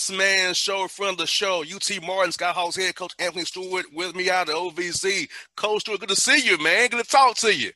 Boss Man Show, friend of the show, UT Martin, Skyhawks head coach Anthony Stewart with me out of OVC. Coach Stewart, good to see you, man. Good to talk to you.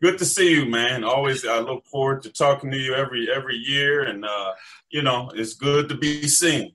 Good to see you, man. Always, I look forward to talking to you every every year, and uh, you know, it's good to be seen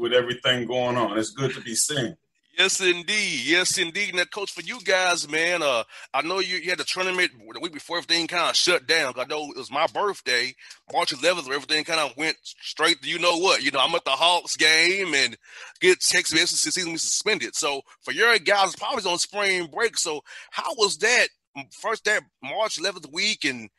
with everything going on. It's good to be seen. Yes, indeed. Yes, indeed. Now, coach, for you guys, man, uh, I know you, you had the tournament the week before everything kind of shut down. I know it was my birthday, March 11th, where everything kind of went straight you know what. You know, I'm at the Hawks game and get text messages season suspended. So for your guys, probably on spring break. So how was that first that March 11th week and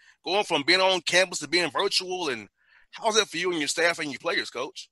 going from being on campus to being virtual? And how was that for you and your staff and your players, coach?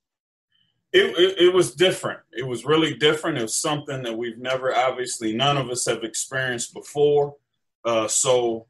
It, it, it, was different. It was really different. It was something that we've never, obviously, none of us have experienced before. Uh, so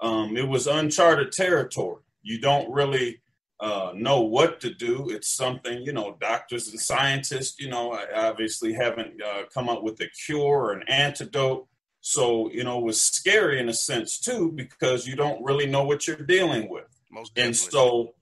um, it was uncharted territory. You don't really uh, know what to do. It's something, you know, doctors and scientists, you know, obviously haven't uh, come up with a cure or an antidote. So, you know, it was scary in a sense too, because you don't really know what you're dealing with. and so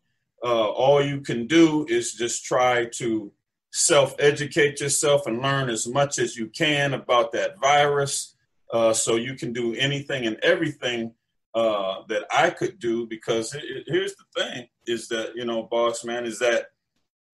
uh, all you can do is just try to self educate yourself and learn as much as you can about that virus uh, so you can do anything and everything uh, that I could do because it, it, here's the thing is that you know boss man is that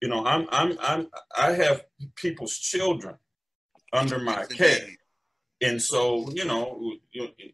you know I'm I'm I'm I have people's children under my care. And so you know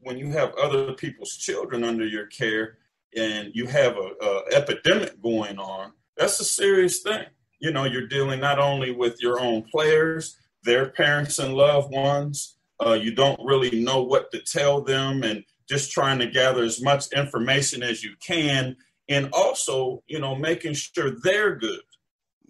when you have other people's children under your care and you have a, a epidemic going on, that's a serious thing. You know, you're dealing not only with your own players, their parents and loved ones. Uh, you don't really know what to tell them, and just trying to gather as much information as you can, and also, you know, making sure they're good.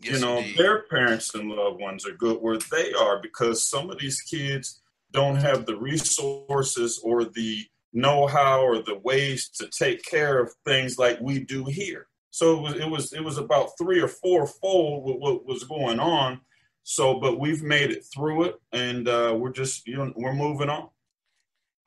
Yes, you know, indeed. their parents and loved ones are good where they are because some of these kids don't have the resources or the know-how or the ways to take care of things like we do here. So it was it was it was about three or four fold what was going on. So, but we've made it through it, and uh, we're just you know we're moving on.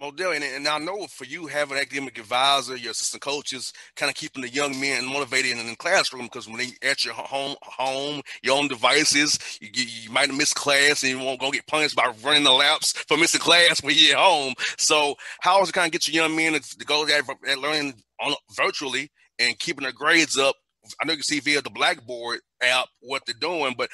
Modell, and, and I know for you having an academic advisor, your assistant coaches, kind of keeping the young men motivated in the classroom because when they at your home, home, your own devices, you, you might missed class and you won't go get punished by running the laps for missing class when you're at home. So how is it kind of get your young men to, to go there and learning on virtually and keeping their grades up? I know you can see via the Blackboard app what they're doing, but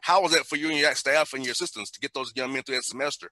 how was that for you and your staff and your assistants to get those young men through that semester?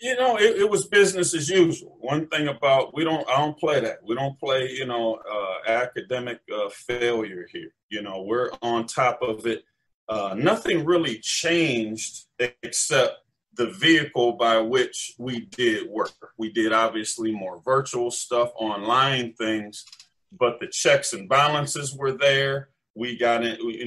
You know, it, it, was business as usual. One thing about we don't, I don't play that. We don't play, you know, uh, academic uh, failure here. You know, we're on top of it. Uh, nothing really changed except the vehicle by which we did work. We did obviously more virtual stuff, online things, but the checks and balances were there. We got it, you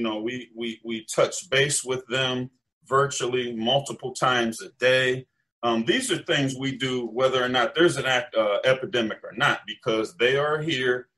know, we we we touched base with them virtually multiple times a day um, these are things we do whether or not there's an act, uh, epidemic or not, because they are here.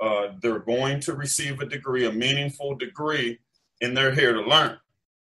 Uh, they're going to receive a degree, a meaningful degree, and they're here to learn.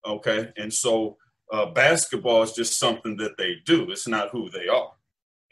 Okay. And so uh, basketball is just something that they do, it's not who they are.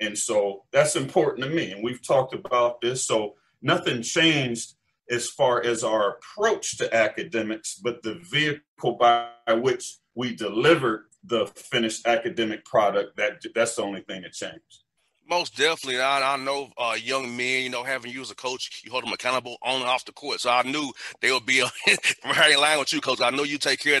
And so that's important to me. And we've talked about this. So nothing changed as far as our approach to academics, but the vehicle by which we delivered the finished academic product. That that's the only thing that changed. Most definitely, I, I know uh, young men. You know, having you as a coach, you hold them accountable on and off the court. So I knew they would be right in line with you, coach. I know you take care of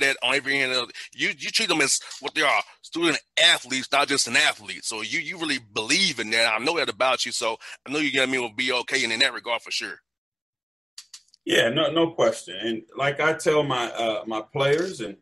that on every end. Of, you you treat them as what they are, student athletes, not just an athlete. So you you really believe in that. I know that about you. So I know you get me will be okay, and in that regard, for sure. Yeah, no, no question. And like I tell my uh, my players and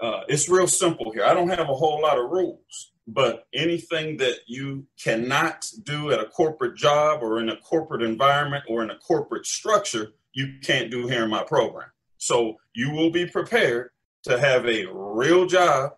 uh, it's real simple here. I don't have a whole lot of rules, but anything that you cannot do at a corporate job or in a corporate environment or in a corporate structure, you can't do here in my program. So you will be prepared to have a real job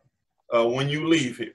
uh, when you leave here.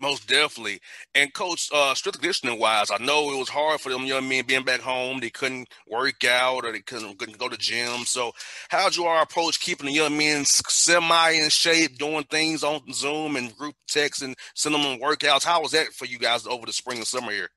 Most definitely. And coach, uh, strength conditioning wise, I know it was hard for them young men being back home. They couldn't work out or they couldn't, couldn't go to gym. So how'd you all approach keeping the young men semi in shape, doing things on Zoom and group text and sending them workouts? How was that for you guys over the spring and summer here?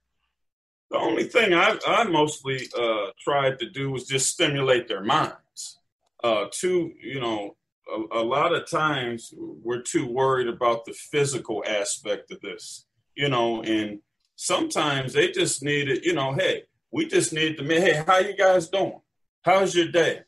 The only thing I, I mostly uh, tried to do was just stimulate their minds. Uh, to, you know, a, a, lot of times we're too worried about the physical aspect of this, you know, and sometimes they just need it, you know, hey, we just need to, hey, how you guys doing? How's your day?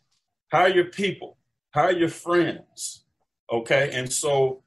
How are your people? How are your friends? Okay. And so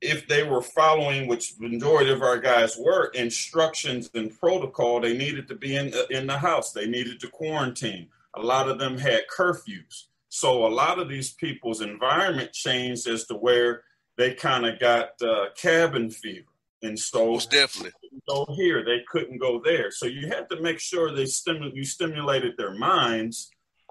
if they were following, which majority of our guys were, instructions and protocol, they needed to be in the, in the house. They needed to quarantine. A lot of them had curfews. So a lot of these people's environment changed as to where they kind of got uh, cabin fever. And so Most definitely go here, they couldn't go there. So you had to make sure they stimul- you stimulated their minds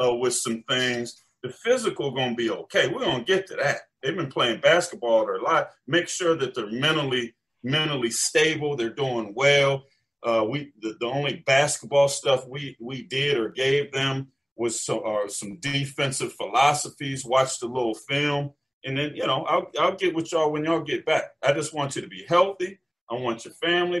uh, with some things. The physical gonna be okay. We're gonna get to that they've been playing basketball their life. Make sure that they're mentally mentally stable. They're doing well. Uh, we the, the only basketball stuff we we did or gave them was some uh, some defensive philosophies. Watched a little film, and then you know I'll I'll get with y'all when y'all get back. I just want you to be healthy. I want your family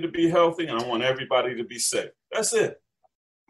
to be healthy, and I want everybody to be safe. That's it.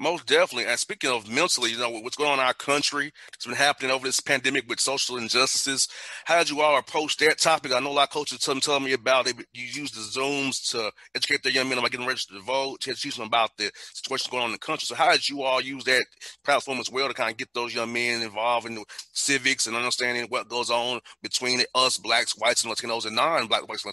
Most definitely. And speaking of mentally, you know, what's going on in our country, it's been happening over this pandemic with social injustices. How did you all approach that topic? I know a lot of coaches tell, tell me about it. You use the Zooms to educate their young men about getting registered to vote, to teach them about the situation going on in the country. So how did you all use that platform as well to kind of get those young men involved in civics and understanding what goes on between us, blacks, whites, and Latinos, and non-black, whites, and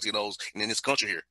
Latinos in this country here?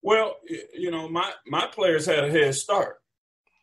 Well, you know, my, my players had a head start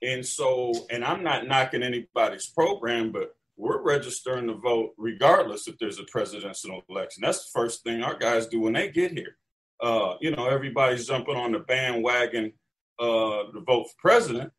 and so, and I'm not knocking anybody's program, but we're registering to vote regardless if there's a presidential election. That's the first thing our guys do when they get here. Uh, you know, everybody's jumping on the bandwagon uh, to vote for president.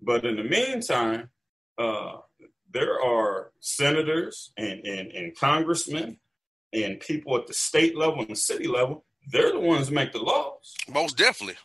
But in the meantime, uh, there are senators and, and, and congressmen and people at the state level and the city level. They're the ones make the laws. Most definitely.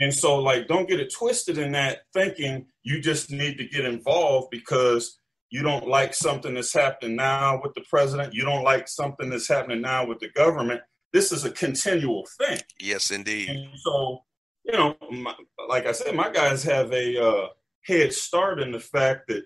And so, like, don't get it twisted in that thinking you just need to get involved because you don't like something that's happening now with the president. You don't like something that's happening now with the government. This is a continual thing. Yes, indeed. And so, you know, my, like I said, my guys have a uh, head start in the fact that,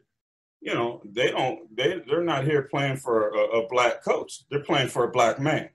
you know, they don't, they, they're not here playing for a, a black coach. They're playing for a black man.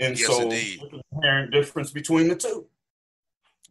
And yes, so, indeed. inherent difference between the two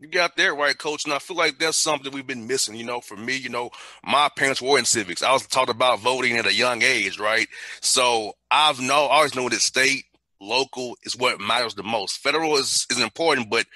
you got that right, coach. And I feel like that's something we've been missing. You know, for me, you know, my parents were in civics. I was taught about voting at a young age, right? So I've know, I always know that state, local is what matters the most. Federal is, is important, but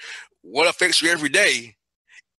what affects you every day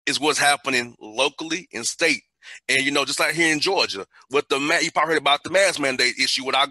is what's happening locally in state. And you know, just like here in Georgia, with the you probably heard about the mask mandate issue with our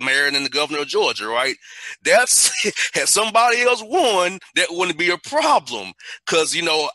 mayor and the governor of Georgia, right? That's had somebody else won, that wouldn't be a problem. Cause you know,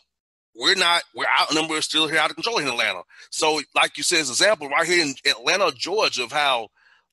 we're not we're outnumbered still here out of control in Atlanta. So, like you said, as an example, right here in Atlanta, Georgia, of how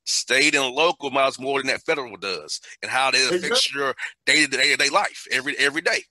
state and local miles more than that federal does, and how that affects your day to day day life every every day.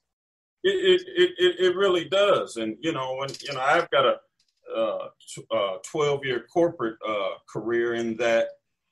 It, it it it really does, and you know, when you know, I've got a uh, uh, 12 year corporate uh, career in that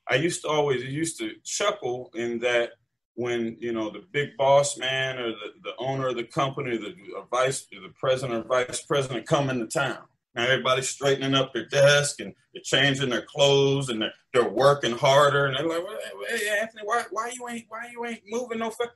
I used to always used to chuckle in that when you know the big boss man or the, the owner of the company, the vice, the president or vice president come into town. Now everybody's straightening up their desk and they're changing their clothes and they're, they're working harder and they're like, "Hey Anthony, why why you ain't why you ain't moving no fast?"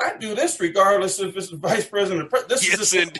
I do this regardless if it's the vice president. This yes, is indeed.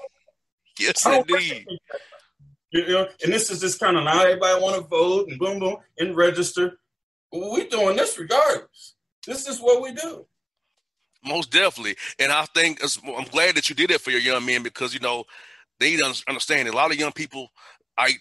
Yes, indeed. You know, and this is just kind of now everybody want to vote and boom, boom, and register we're doing this regardless. This is what we do. Most definitely, and I think I'm glad that you did it for your young men because you know they need to understand. A lot of young people, I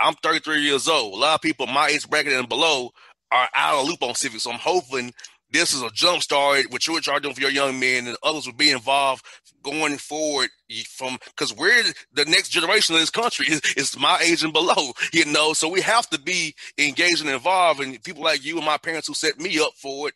I'm 33 years old. A lot of people my age bracket and below are out of loop on civics. So I'm hoping this is a jump start what you're doing for your young men and others will be involved going forward from because we're the next generation of this country is, is my age and below you know? So we have to be engaged and involved and people like you and my parents who set me up for it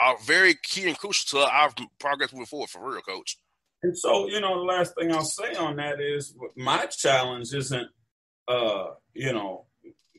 are very key and crucial to our progress moving forward for real coach. And so you know the last thing i'll say on that is my challenge isn't uh you know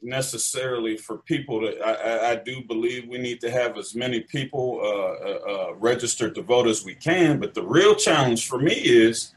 necessarily for people to. I, I, do believe we need to have as many people uh, uh, uh, registered to vote as we can. But the real challenge for me is,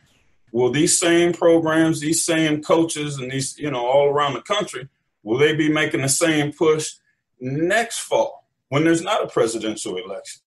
will these same programs, these same coaches, and these you know all around the country, will they be making the same push next fall? when there's not a presidential election?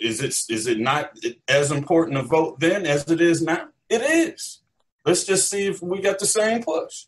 is it is it not as important to vote then as it is now? It is. Let's just see if we got the same push.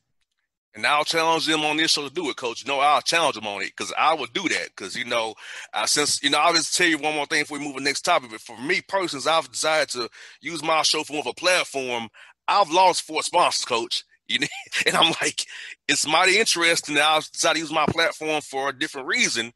And I'll challenge them on this show to do it, Coach. Know, I'll challenge them on it because I would do that. Because you know, uh, since you know, I'll just tell you one more thing before we move to the next topic. But for me personally, I've decided to use my show for of a platform. I've lost four sponsors, Coach. You know, and I'm like, it's mighty interesting. That I decided to use my platform for a different reason.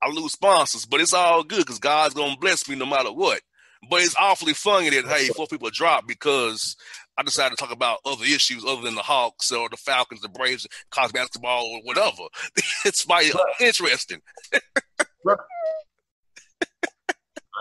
I lose sponsors, but it's all good because God's gonna bless me no matter what. But it's awfully funny that hey, four people drop because I decided to talk about other issues other than the Hawks or the Falcons, the Braves, college basketball, or whatever. it's my interesting.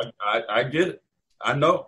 I, I, I get it. I know.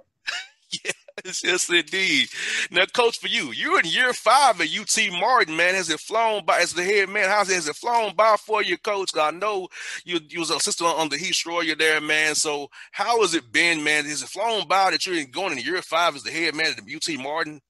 Yes, indeed. Now, coach, for you, you're in year five at UT Martin, man. Has it flown by as the head man? How's it, has it flown by for you, coach? I know you, you was an assistant on the Heath Schroyer there, man. So how has it been, man? Has it flown by that you're going in year five as the head man at UT Martin?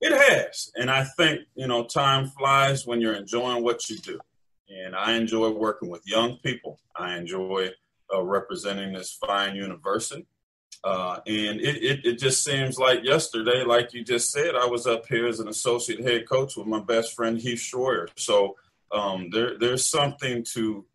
It has, and I think you know time flies when you're enjoying what you do, and I enjoy working with young people. I enjoy uh, representing this fine university. Uh, and it, it, it, just seems like yesterday, like you just said, I was up here as an associate head coach with my best friend Heath Schroyer. So um, there, there's something to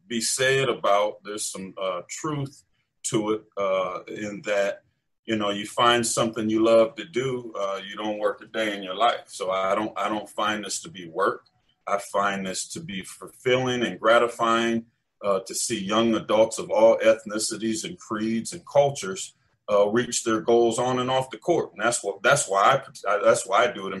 be said about. There's some uh, truth to it uh, in that you know you find something you love to do. Uh, you don't work a day in your life. So I don't I don't find this to be work. I find this to be fulfilling and gratifying. Uh, to see young adults of all ethnicities and creeds and cultures uh, reach their goals on and off the court. And that's what that's why I that's why I do it in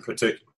particular.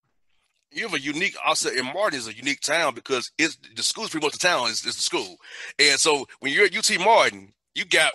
You have a unique also in Martin is a unique town because it's the school's pretty much the town is, is the school. And so when you're at UT Martin, you got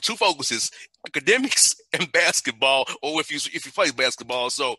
two focuses academics and basketball or if you if you play basketball so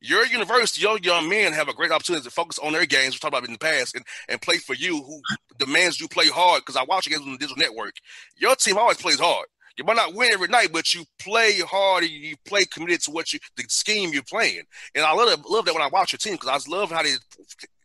your university your young men have a great opportunity to focus on their games we talked about in the past and, and play for you who demands you play hard because i watch games on the digital network your team always plays hard you might not win every night, but you play hard and you play committed to what you the scheme you're playing. And I love love that when I watch your team because I love how they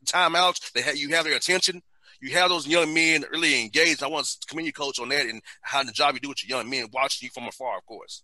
timeouts. They have you have their attention. You have those young men really engaged. I want to commend you, coach, on that and how the job you do with your young men, watching you from afar, of course.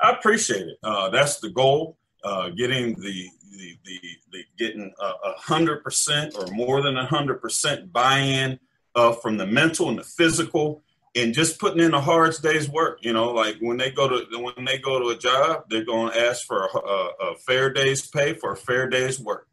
I appreciate it. Uh, that's the goal. Uh, getting the the the, the getting a hundred percent or more than a hundred percent buy-in uh, from the mental and the physical and just putting in a hard day's work. You know, like when they go to when they go to a job, they're going to ask for a, a, a, fair day's pay for a fair day's work,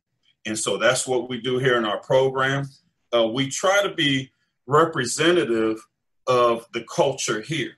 and so that's what we do here in our program. Uh, we try to be representative of the culture here,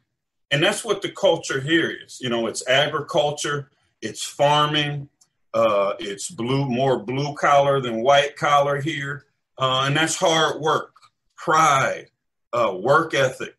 and that's what the culture here is. You know, it's agriculture, it's farming, uh, it's blue more blue collar than white collar here, uh, and that's hard work, pride, uh, work ethic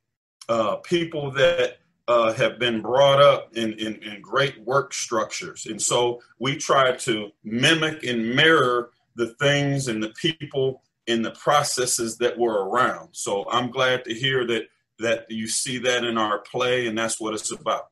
uh, people that uh, have been brought up in, in, in, great work structures. And so we try to mimic and mirror the things and the people and the processes that were around. So I'm glad to hear that that you see that in our play, and that's what it's about.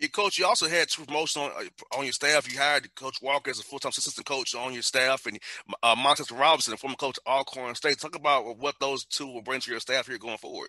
Yeah, coach. You also had two promotions on, uh, on your staff. You hired Coach Walker as a full-time assistant coach on your staff, and uh, Montez Robinson, former coach at Alcorn State. Talk about what those two will bring to your staff here going forward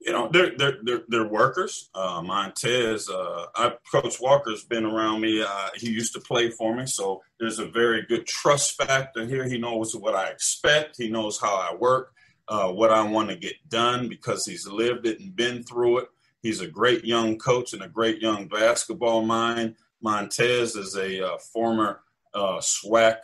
you know, they're they're they're, they're workers. Uh, Montez, uh, I, Coach Walker's been around me. Uh, he used to play for me, so there's a very good trust factor here. He knows what I expect. He knows how I work, uh, what I want to get done because he's lived it and been through it. He's a great young coach and a great young basketball mind. Montez is a uh, former uh, SWAC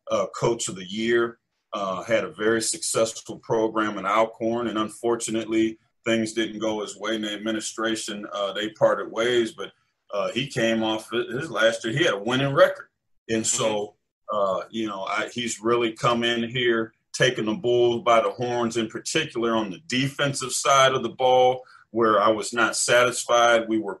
Coach of the Year. had a very successful program in Alcorn, and unfortunately things didn't go his way in the administration. Uh, they parted ways, but uh, he came off his last year. He had a winning record, and so mm-hmm. uh, you know I, he's really come in here, taking the Bulls by the horns, in particular on the defensive side of the ball, where I was not satisfied. We were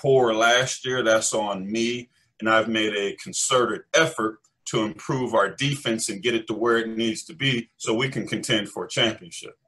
poor last year. That's on me, and I've made a concerted effort to improve our defense and get it to where it needs to be, so we can contend for a championship.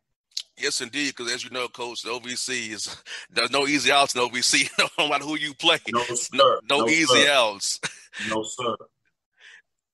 Yes, indeed. Because as you know, Coach, the OVC is there's no easy outs in OVC. no matter who you play, no, sir. no, no, no easy sir. outs. No, sir.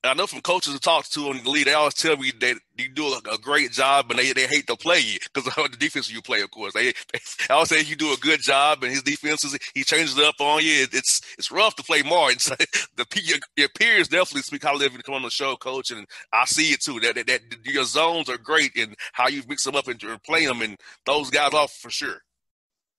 I know from coaches to talk to on the they always tell me that you do a, great job, but they, they hate to play you because of the defense you play. Of course, they, they I always say you do a good job, and his defenses he changes it up on you. It, it's it's rough to play Martin. So the your, your, peers definitely speak highly of you to come on the show, coach, and I see it too. That, that, that your zones are great, and how you mix them up and play them, and those guys off for sure.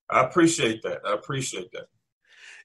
I appreciate that. I appreciate that.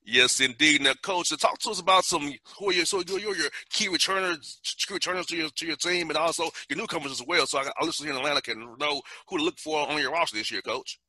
Yes, indeed. Now, coach, talk to us about some who are your so you're, your key returners, key returners to your to your team, and also your newcomers as well. So I, I listen here in Atlanta can know who to look for on your roster this year, coach.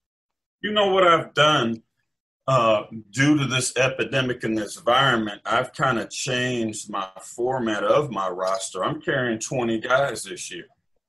You know what I've done uh, due to this epidemic and this environment. I've kind of changed my format of my roster. I'm carrying 20 guys this year.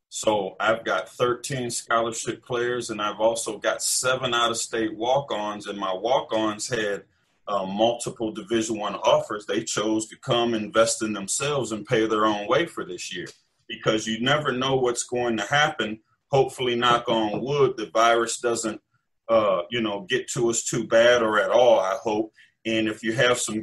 So I've got 13 scholarship players, and I've also got seven out of state walk ons, and my walk ons had – uh, multiple Division One offers, they chose to come invest in themselves and pay their own way for this year because you never know what's going to happen. Hopefully, knock on wood, the virus doesn't, uh, you know, get to us too bad or at all. I hope. And if you have some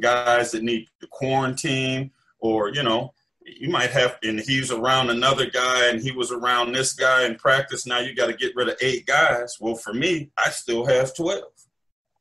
guys that need to quarantine, or you know, you might have, and he's around another guy, and he was around this guy in practice. Now you got to get rid of eight guys. Well, for me, I still have twelve.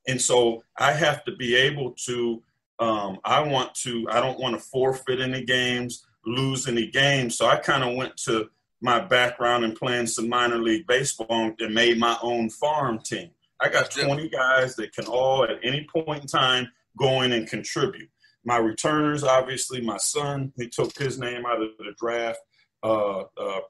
And so I have to be able to, um, I want to, I don't want to forfeit any games, lose any games. So I kind of went to my background in playing some minor league baseball and made my own farm team. I got 20 guys that can all at any point in time go in and contribute. My returners, obviously, my son, he took his name out of the draft uh, uh,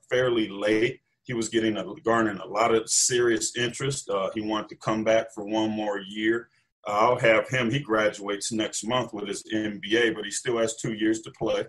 fairly late he was getting a, garnering a lot of serious interest. Uh, he wanted to come back for one more year. Uh, I'll have him. He graduates next month with his MBA, but he still has two years to play.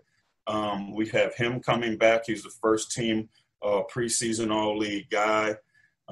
Um, we have him coming back. He's the first team uh, preseason All League guy.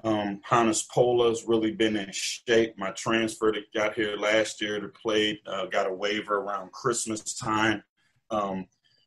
Um, Hannes Polla's really been in shape. My transfer that got here last year to play uh, got a waiver around Christmas time um,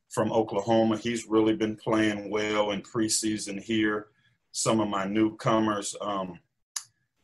from Oklahoma. He's really been playing well in preseason here some of my newcomers. Um,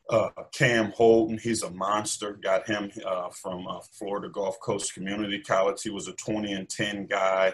uh, Cam Holden, he's a monster. Got him uh, from uh, Florida Gulf Coast Community College. He was a 20 and 10 guy.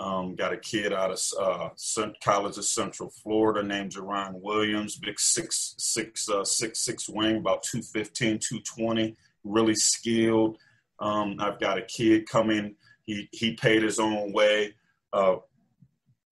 Um, got a kid out of uh, College of Central Florida named Jerron Williams, big six, six, uh, six, six wing, about 215, 220, really skilled. Um, I've got a kid coming. He, he paid his own way. Uh,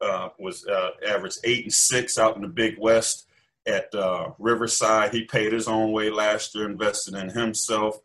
uh, was uh, averaged eight and six out in the Big West at uh, Riverside. He paid his own way last year, invested in himself.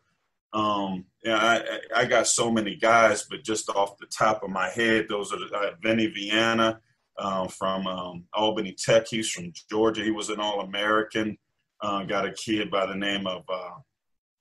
Um, I, I got so many guys, but just off the top of my head, those are uh, Vinny Viana uh, from um, Albany Tech. He's from Georgia. He was an All American. Uh, got a kid by the name of, uh,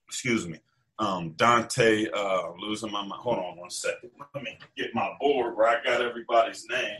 excuse me, um, Dante. Uh, losing my mind. Hold on one second. Let me get my board where I got everybody's name.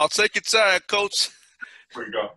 I'll take your time, coach. Here we go.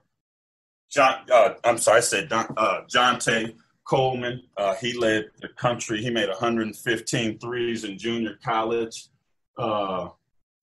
John, uh, I'm sorry, I said Don, uh, Jonte Coleman. Uh, he led the country. He made 115 threes in junior college. Uh,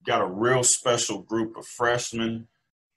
got a real special group of freshmen.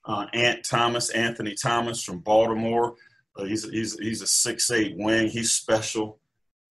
Uh, Ant Thomas, Anthony Thomas from Baltimore. Uh, he's he's he's a six eight wing. He's special.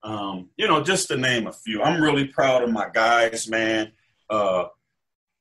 Um, you know, just to name a few. I'm really proud of my guys, man. Uh,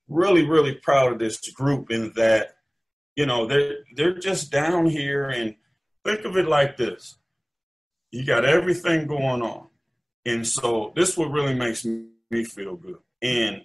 really, really proud of this group in that, you know, they're they're just down here and think of it like this. You got everything going on. And so this what really makes me feel good. And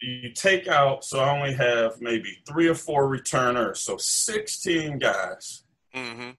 you take out, so I only have maybe three or four returners, so 16 guys mm-hmm.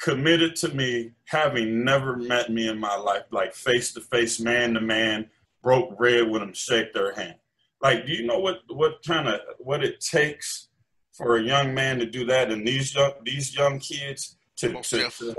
committed to me, having never met me in my life, like face to face, man to man, broke bread with them, shake their hand. Like, do you know what what kind of what it takes for a young man to do that, and these young these young kids to, to, to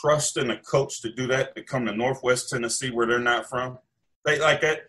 trust in a coach to do that to come to Northwest Tennessee where they're not from? They like that.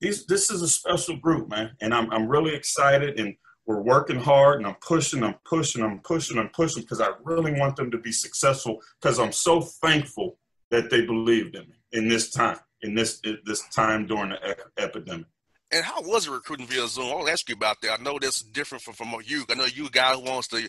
These this is a special group, man, and I'm I'm really excited and we're working hard and I'm pushing, I'm pushing, I'm pushing, I'm pushing because I really want them to be successful because I'm so thankful that they believed in me in this time, in this this time during the epidemic. And how was it recruiting via Zoom? I want to ask you about that. I know that's different from, from you. I know you a guy who wants to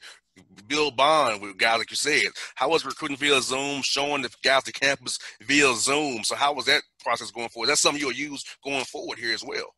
build bond with guys like you said. How was recruiting via Zoom, showing the guys the campus via Zoom? So how was that process going forward? That's something you'll use going forward here as well.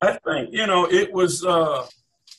I think you know it was uh,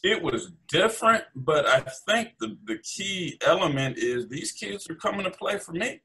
it was different, but I think the the key element is these kids are coming to play for me,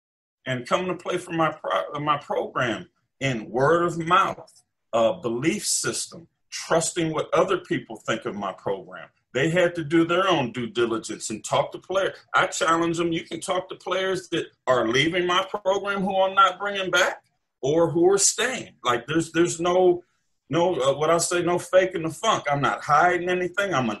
and coming to play for my pro- my program in word of mouth, uh, belief system, trusting what other people think of my program. They had to do their own due diligence and talk to players. I challenge them. You can talk to players that are leaving my program who I'm not bringing back or who are staying. Like there's there's no no uh, what I say no faking the funk. I'm not hiding anything. I'm an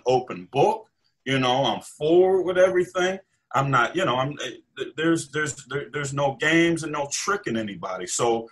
open book. You know, I'm forward with everything. I'm not. You know, I'm eh, there's there's there, there's no games and no tricking anybody. So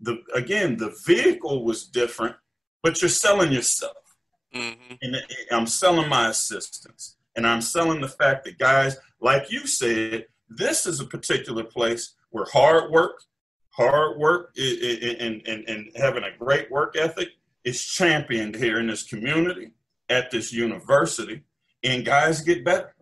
the again the vehicle was different, but you're selling yourself. Mm-hmm. And I'm selling my assistance, and I'm selling the fact that guys like you said, this is a particular place where hard work hard work and, and, and having a great work ethic is championed here in this community, at this university, and guys get better.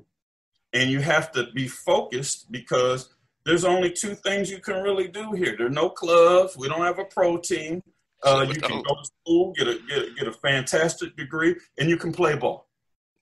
And you have to be focused because there's only two things you can really do here. There are no clubs. We don't have a pro team. Uh, you can go to school, get a, get a, get a fantastic degree, and you can play ball.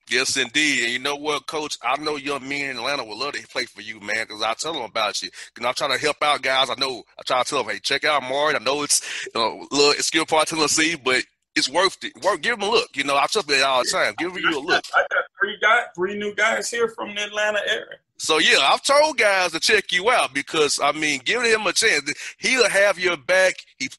Yes, indeed. And you know what, Coach? I know young men in Atlanta would love to play for you, man, because I tell them about you. Because I'm trying to help out guys. I know I try to tell them, hey, check out Martin. I know it's you know, a little skill part Tennessee, but it's worth it. Worth, give them a look. You know, I tell them all the time. Give you a look. I got three guys, three new guys here from the Atlanta area. So yeah, I've told guys to check you out because I mean, giving him a chance, he'll have your back. He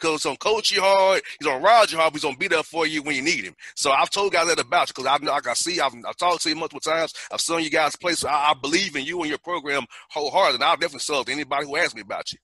goes on coach you hard. He's on Roger hard. He's gonna be there for you when you need him. So I've told guys that about you because I know, like I see, I've, I've talked to you multiple times. I've seen you guys play, so I, I believe in you and your program wholeheartedly. And I'll definitely sell to anybody who asks me about you.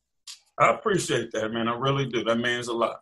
I appreciate that, man. I really do. That means a lot.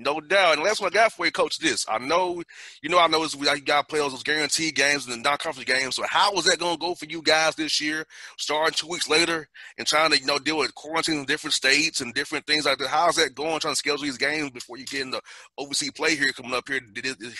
No doubt. And last one I got for you, Coach, this. I know, you know, I know we got players those guaranteed games and the non-conference games. So how is that going to go for you guys this year, starting two weeks later and trying to, you know, deal with quarantine in different states and different things like that? How's that going, trying to schedule these games before you get in the OVC play here coming up here,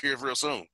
here real soon?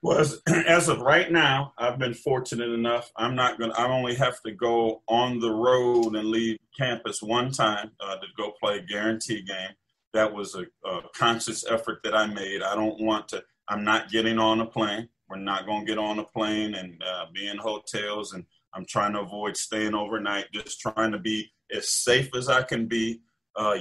Well, as, as of right now, I've been fortunate enough. I'm not going to, I only have to go on the road and leave campus one time uh, to go play a guaranteed game that was a, a conscious effort that I made. I don't want to. I'm not getting on a plane. We're not going to get on a plane and uh, be in hotels. And I'm trying to avoid staying overnight. Just trying to be as safe as I can be. Uh,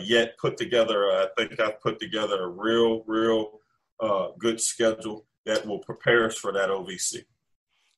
yet put together. I think I've put together a real, real uh, good schedule that will prepare us for that OVC.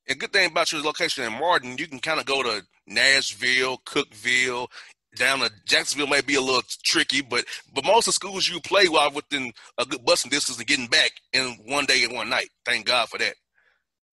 A good thing about your location in Martin, you can kind of go to Nashville, Cookeville, down to Jacksonville may be a little tricky, but but most of the schools you play while within a good busing distance and getting back in one day and one night. Thank God for that.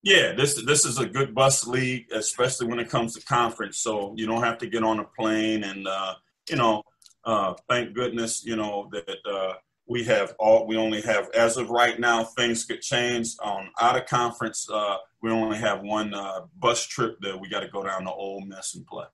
Yeah, this this is a good bus league, especially when it comes to conference. So you don't have to get on a plane, and uh, you know, uh, thank goodness, you know that uh, we have all. We only have, as of right now, things could change. On out of conference, uh, we only have one uh, bus trip that we got to go down to Ole Miss and play.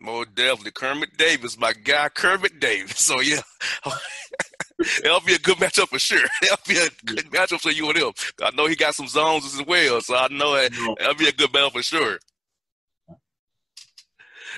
More definitely. Kermit Davis, my guy Kermit Davis. So yeah. It'll be a good matchup for sure. It'll be a good matchup for you and him. I know he got some zones as well, so I know it, will be a good battle for sure.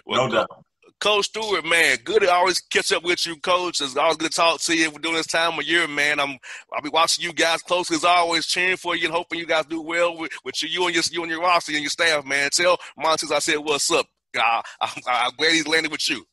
Well, no doubt. Coach Stewart, man, good to always catch up with you, Coach. It's always good to talk to you. Doing this time of year, man. I'm I'll be watching you guys closely as always, cheering for you and hoping you guys do well with, with you, you and your you and your roster and your staff, man. Tell Montez I said what's up. I, am glad he's landed with you.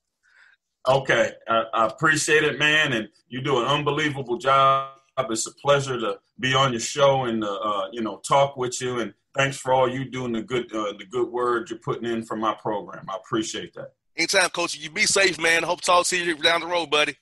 Okay, I, I, appreciate it, man, and you do an unbelievable job. It's a pleasure to be on your show and uh, uh, you know talk with you. And thanks for all you do and the good uh, the good word you're putting in for my program. I appreciate that. Anytime, Coach. You be safe, man. Hope to talk to you down the road, buddy.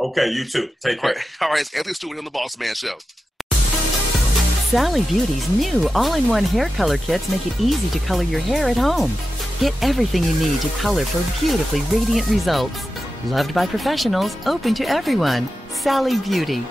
Okay, you too. Take care. All right, all right. It's Anthony Stewart on the Boss Man Show. Sally Beauty's new all-in-one hair color kits make it easy to color your hair at home. Get everything you need to color for beautifully radiant results. Loved by professionals, open to everyone. Sally Beauty.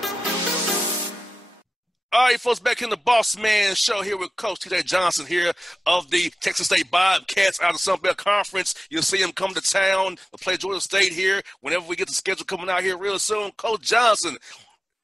All right, folks, back in the Boss Man Show here with Coach TJ Johnson here of the Texas State Bobcats out of Sun Belt Conference. You'll see him come to town to play Georgia State here whenever we get the schedule coming out here real soon. Coach Johnson,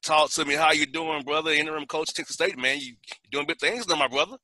talk to me. How you doing, brother? Interim coach Texas State, man. You, you doing big things now, my brother.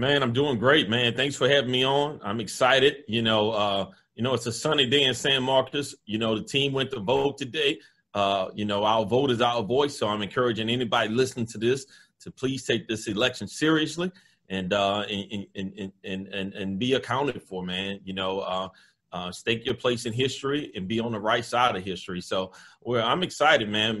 Man, I'm doing great, man. Thanks for having me on. I'm excited. You know, uh, you know, it's a sunny day in San Marcos. You know, the team went to vote today. Uh, you know, our vote is our voice. So I'm encouraging anybody listening to this to please take this election seriously and uh, and, and, and, and, and be accounted for, man. You know, uh, uh, stake your place in history and be on the right side of history. So, well, I'm excited, man. I'm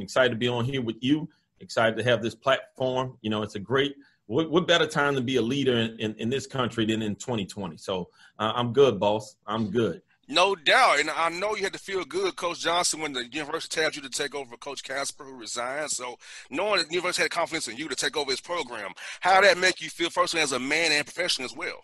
excited to be on here with you. Excited to have this platform. You know, it's a great. What, what better time to be a leader in, in, in this country than in 2020? So, uh, I'm good, boss. I'm good. No doubt, and I know you had to feel good, Coach Johnson, when the university tapped you to take over Coach Kaspar, who resigned. So, knowing that the university had confidence in you to take over his program, how did that make you feel, personally, as a man and professional as well?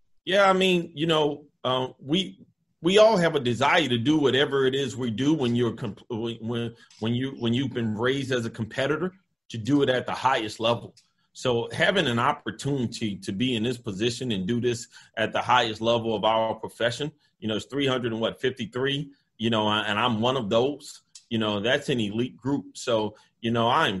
Yeah, I mean, you know, um, we we all have a desire to do whatever it is we do when you're when when you when you've been raised as a competitor to do it at the highest level. So having an opportunity to be in this position and do this at the highest level of our profession, you know, it's 300 and what 53, you know, and I'm one of those. You know, that's an elite group. So, you know, I'm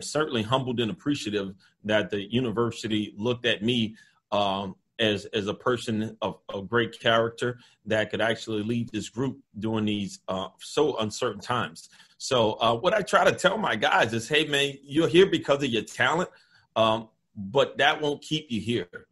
certainly humbled and appreciative that the university looked at me um, as as a person of, of, great character that could actually lead this group during these uh, so uncertain times. So, uh, what I try to tell my guys is, hey, man, you're here because of your talent. Um, but that won't keep you here.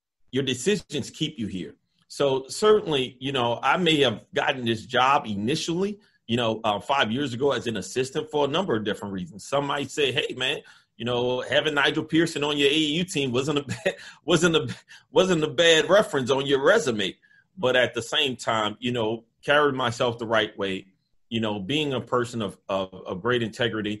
Your decisions keep you here. So certainly, you know, I may have gotten this job initially, you know, uh, five years ago as an assistant for a number of different reasons. Some might say, "Hey, man, you know, having Nijal Pearson on your AAU team wasn't a bad, wasn't a wasn't a bad reference on your resume." But at the same time, you know, carried myself the right way. You know, being a person of, of, of great integrity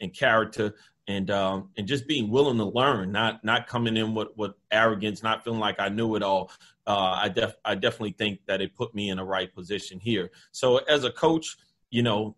and character, and um, and just being willing to learn, not not coming in with, with arrogance, not feeling like I knew it all. Uh, I def I definitely think that it put me in the right position here. So as a coach, you know,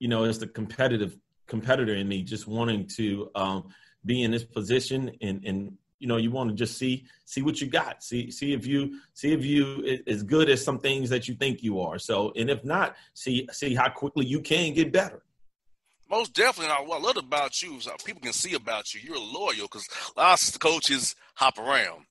you know, as the competitive competitor in me, just wanting to um, be in this position and and you know you want to just see see what you got see see if you see if you as good as some things that you think you are so and if not see see how quickly you can get better most definitely. What I love about you is how people can see about you. You're loyal because lots of coaches hop around.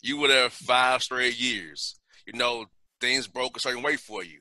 You were there five straight years. You know, things broke a certain way for you.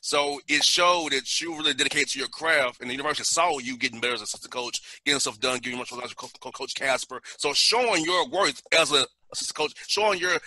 So it showed that you really dedicated to your craft, and the university saw you getting better as an assistant coach, getting stuff done, giving much to Coach Kaspar. So showing your worth as a assistant coach, showing your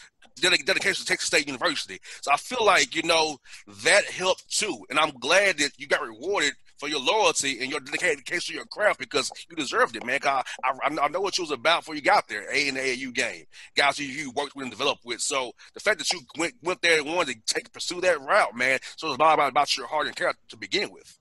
dedication to Texas State University. So I feel like you know that helped too, and I'm glad that you got rewarded for your loyalty and your dedication to your craft because you deserved it, man. I, I, I know what you was about before you got there, A and AAU game, guys you, you worked with and developed with. So the fact that you went went there and wanted to take pursue that route, man, so it's about about your heart and character to begin with.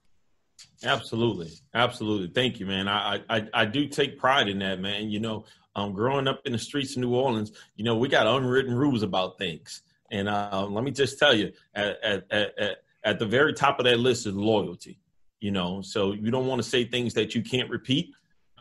Absolutely, absolutely. Thank you, man. I I I do take pride in that, man. You know, um, growing up in the streets of New Orleans, you know, we got unwritten rules about things. And uh, let me just tell you, at, at, at, at the very top of that list is loyalty you know so you don't want to say things that you can't repeat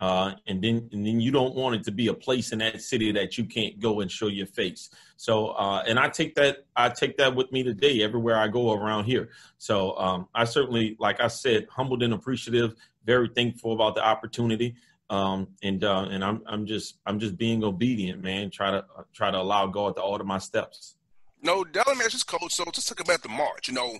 uh, and then and then you don't want it to be a place in that city that you can't go and show your face. So uh, and i take that i take that with me today everywhere i go around here. So um, i certainly like i said humbled and appreciative very thankful about the opportunity um, and uh, and i'm i'm just i'm just being obedient man try to try to allow god to order my steps. No doubt man just coach so just talk about the march you know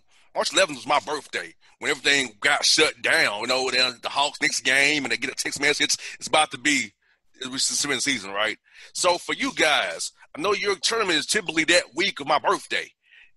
March 11th was my birthday when everything got shut down. You know, then the Hawks next game and they get a text message. It's about to be it's the season, right? So for you guys, I know your tournament is typically that week of my birthday.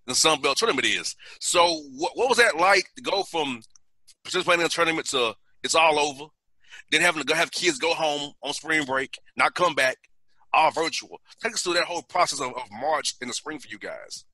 The Sun Belt tournament is. So what, what was that like to go from participating in a tournament to it's all over, then having to go have kids go home on spring break, not come back, all virtual. Take us through that whole process of, of March in the spring for you guys.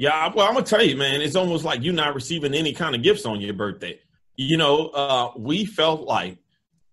Yeah, well, I'm gonna tell you, man, it's almost like you're not receiving any kind of gifts on your birthday. You know, uh, we felt like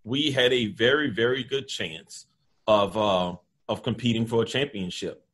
we had a very, very good chance of uh, of competing for a championship.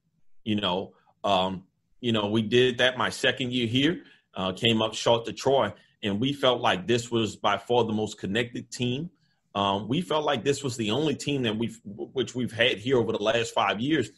You know, um, you know, we did that my second year here, uh, came up short to Troy, and we felt like this was by far the most connected team. Um, we felt like this was the only team that we've, which we've had here over the last five years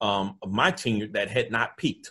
um, of my tenure that had not peaked.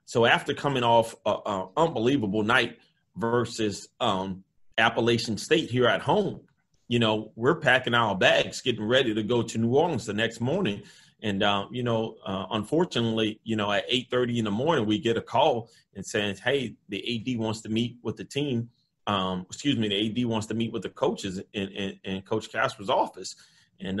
So after coming off an unbelievable night versus um, Appalachian State here at home, you know, we're packing our bags, getting ready to go to New Orleans the next morning. And uh, you know, uh, unfortunately, you know, at eight thirty in the morning, we get a call and says, "Hey, the AD wants to meet with the team um, excuse me, the AD wants to meet with the coaches in, in, in Coach Kaspar's office. And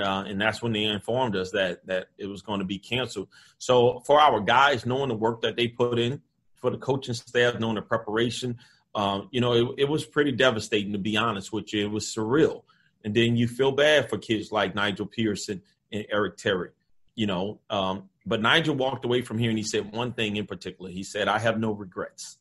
uh, and that's when they informed us that that it was going to be canceled. So for our guys, knowing the work that they put in, for the coaching staff, knowing the preparation, um, you know, it, it was pretty devastating to be honest with you. It was surreal. And then you feel bad for kids like Nijal Pearson and Eric Terry, you know. Um, but Nijal walked away from here and he said one thing in particular. He said, I have no regrets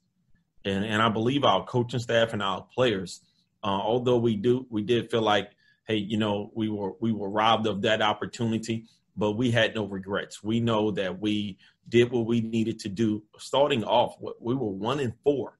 and and I believe our coaching staff and our players, uh, although we do we did feel like, hey, you know, we were we were robbed of that opportunity, but we had no regrets. We know that we did what we needed to do. Starting off, we were one in four,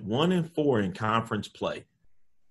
one in four in conference play,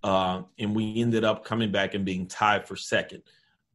uh, and we ended up coming back and being tied for second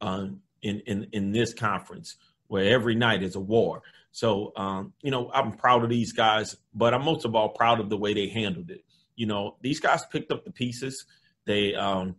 um, in in in this conference, where every night is a war. So, um, you know, I'm proud of these guys, but I'm most of all proud of the way they handled it. You know, these guys picked up the pieces. They, um,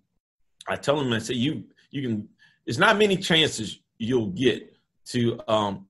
I tell them, I say, you, you can. It's not many chances you'll get to. Um,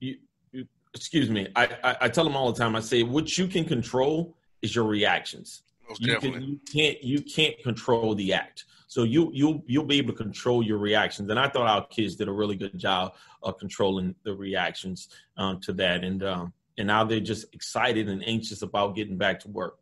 you, you excuse me. I, I, I tell them all the time. I say, what you can control is your reactions. Most you, definitely. can, you can't you can't control the act. So you you'll you'll be able to control your reactions. And I thought our kids did a really good job of controlling the reactions um, to that. And um, and now they're just excited and anxious about getting back to work.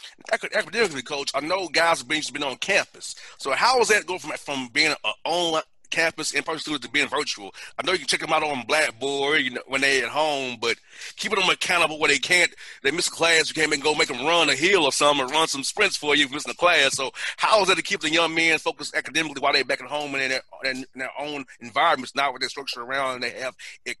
Academically, coach, I know guys have been, been on campus. So how is that going from from being an online campus in person students to being virtual? I know you can check them out on Blackboard, you know, when they're at home, but keeping them accountable where they can't, they miss class, you can't make, go make them run a hill or something or run some sprints for you if you missing the class. So how is that to keep the young men focused academically while they're back at home and in their, in their own environments, not with their structure around and they have at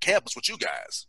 campus with you guys?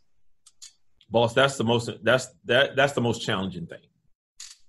Boss, that's the most that's that that's the most challenging thing.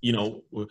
You know,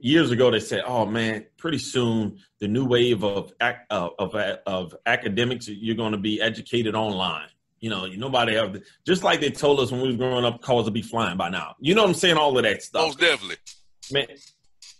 years ago they said, "Oh man, pretty soon the new wave of of of, of academics, you're going to be educated online." You know, nobody have just like they told us when we was growing up, cars would be flying by now. You know what I'm saying? All of that stuff. Most definitely. Man,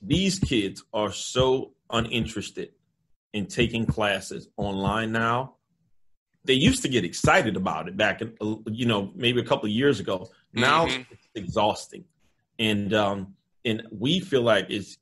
these kids are so uninterested in taking classes online now. They used to get excited about it back, in, you know, maybe a couple of years ago. Now mm-hmm. it's exhausting, and um, and we feel like it's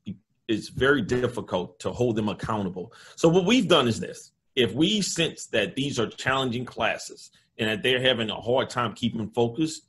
it's very difficult to hold them accountable. So what we've done is this: if we sense that these are challenging classes and that they're having a hard time keeping focus,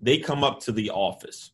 they come up to the office.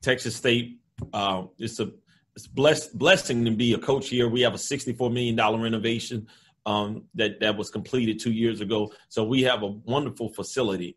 Texas State, uh, it's a it's blessed blessing to be a coach here. We have a sixty-four million dollar renovation um, that that was completed two years ago. So we have a wonderful facility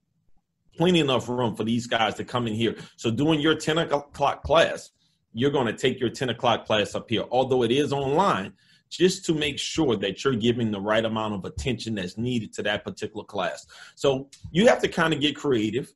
plenty enough room for these guys to come in here. So doing your 10 o'clock class, you're going to take your 10 o'clock class up here, although it is online, just to make sure that you're giving the right amount of attention that's needed to that particular class. So you have to kind of get creative,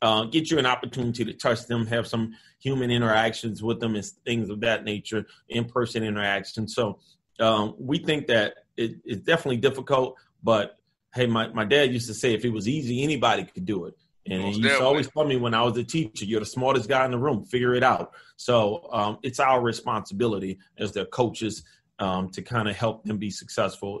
uh, get you an opportunity to touch them, have some human interactions with them, and things of that nature, in person interaction. So um, we think that it, it's definitely difficult, but hey, my, my dad used to say if it was easy, anybody could do it. And Most he used to always tell me when I was a teacher, you're the smartest guy in the room, figure it out. So um, it's our responsibility as their coaches um, to kind of help them be successful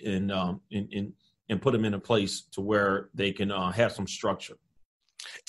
in, um, in, in, and put them in a place to where they can uh, have some structure.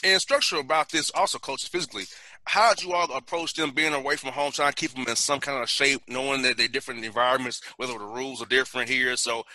And structure about this also, coaches physically. How did you all approach them being away from home, trying to keep them in some kind of shape, knowing that they're different environments, whether the rules are different here? So,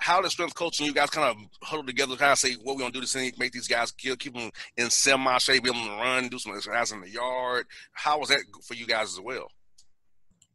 how does strength coaching you guys kind of huddle together, kind of say what we're gonna do to make these guys keep, keep them in semi shape, be able to run, do some exercise in the yard? How was that for you guys as well?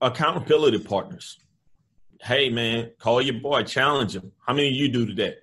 Accountability partners. Hey man, call your boy, challenge him. How many you do today?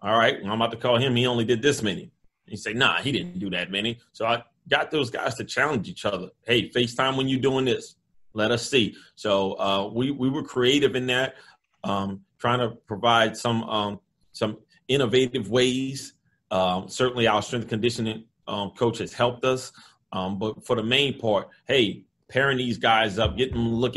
All right, I'm about to call him. He only did this many. He say, nah, he didn't do that many. So I got those guys to challenge each other. Hey, FaceTime when you're doing this. Let us see. So uh, we we were creative in that, um, trying to provide some um, some innovative ways. Um, certainly, our strength conditioning um, coach has helped us. Um, but for the main part, hey, pairing these guys up, getting them to look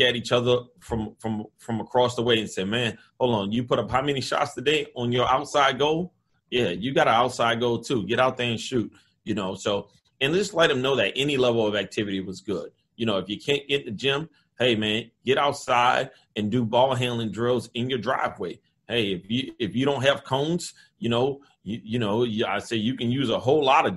at each other from from from across the way and say, "Man, hold on, you put up how many shots today on your outside goal? Yeah, you got an outside goal too. Get out there and shoot." You know, so and just let them know that any level of activity was good. You know, if you can't get in the gym, hey man, get outside and do ball handling drills in your driveway. hey, if you if you don't have cones, you know, you, you know, I say you can use a whole lot of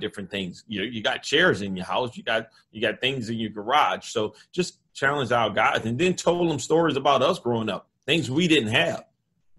different things. You know, you got chairs in your house, you got you got things in your garage. So just challenge our guys, and then told them stories about us growing up, things we didn't have.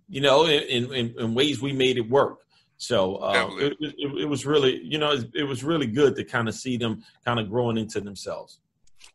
You know, in in, in ways we made it work. So uh, it, it, it, was really, you know, it, it was really good to kind of see them kind of growing into themselves.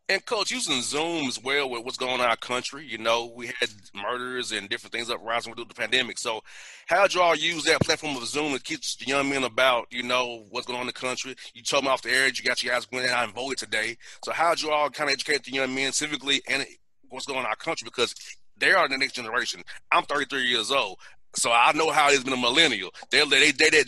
And coach, using Zoom as well with what's going on in our country, you know, we had murders and different things uprising with the pandemic. So, how did y'all use that platform of Zoom to teach the young men about, you know, what's going on in the country? You told me off the air, you got your guys going out and voted today. So, how did you all kind of educate the young men civically and what's going on in our country? Because they are the next generation. I'm 33 years old. So I know how it's been a millennial. They they they that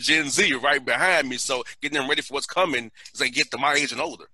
Gen Z right behind me. So getting them ready for what's coming as they get to my age and older.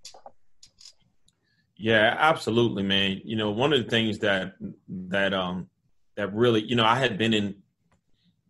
Yeah, absolutely, man. You know, one of the things that that um that really, you know, I had been in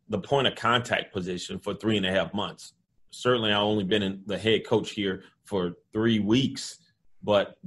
the point of contact position for three and a half months. Certainly, I only been in the head coach here for three weeks, but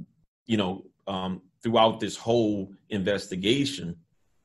you know, um, throughout this whole investigation,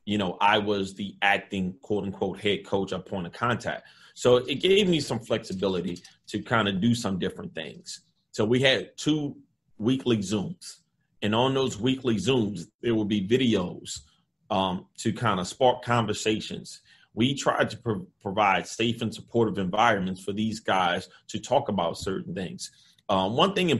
you know, I was the acting quote unquote head coach at point of contact. So it gave me some flexibility to kind of do some different things. So we had two weekly Zooms and on those weekly Zooms, there will be videos um, to kind of spark conversations. We tried to pro- provide safe and supportive environments for these guys to talk about certain things. Um, one thing in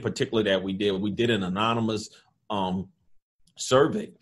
particular that we did, we did an anonymous um, survey.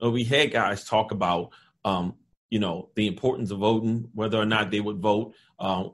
We had guys talk about, um, you know, the importance of voting, whether or not they would vote, uh,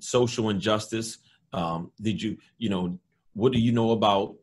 social injustice. Um, did you, you know, what do you know about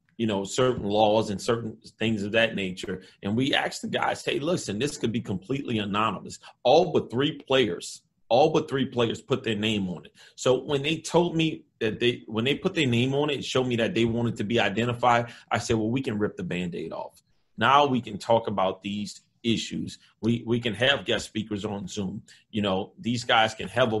you know, certain laws and certain things of that nature. And we asked the guys, hey, listen, this could be completely anonymous. All but three players, all but three players put their name on it. So when they told me that they, when they put their name on it, showed me that they wanted to be identified, I said, well, we can rip the band aid off. Now we can talk about these issues. We we can have guest speakers on Zoom. You know, these guys can have a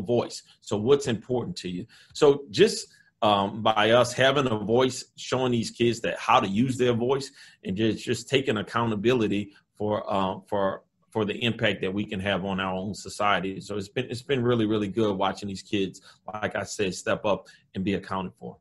voice. So what's important to you? So just um, by us having a voice, showing these kids that how to use their voice, and just just taking accountability for uh, for for the impact that we can have on our own society. So it's been it's been really really good watching these kids, like I said, step up and be accounted for.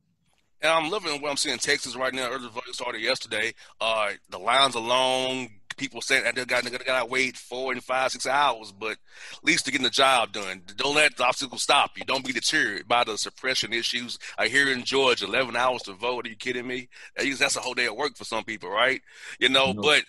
And I'm loving what I'm seeing in Texas right now. Early voting started yesterday. Uh, the lines are long people saying that they got they got to wait four and five, six hours, but at least to getting the job done. Don't let the obstacle stop you. Don't be deterred by the suppression issues. I hear in Georgia, eleven hours to vote. Are you kidding me? That's a whole day of work for some people, right? You know, no. but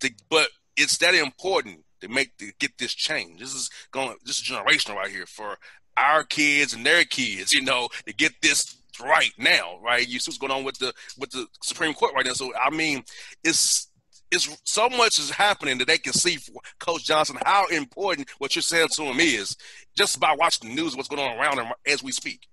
the, but it's that important to make to get this change. This is going. This is generational right here for our kids and their kids. You know, to get this right now, right? You see what's going on with the with the Supreme Court right now. So I mean, it's it's so much is happening that they can see for Coach Johnson how important what you're saying to him is just by watching the news, what's going on around him as we speak.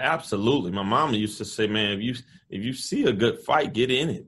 Absolutely. My mama used to say, "Man, if you if you see a good fight, get in it."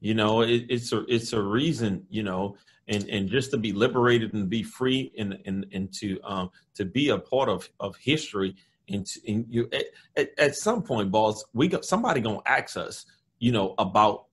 You know, it, it's a it's a reason. You know, and and just to be liberated and be free and and and to um to be a part of of history. And, and you at, at, at some point, boss, we got somebody gonna ask us you know, about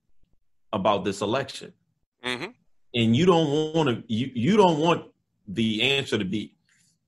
about this election. Mm-hmm. And you don't want to you you don't want the answer to be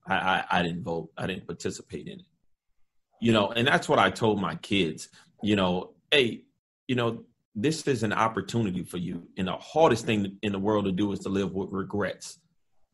I, I, I didn't vote. I didn't participate in it. You know, and that's what I told my kids, you know, hey, you know, this is an opportunity for you. And the hardest thing in the world to do is to live with regrets.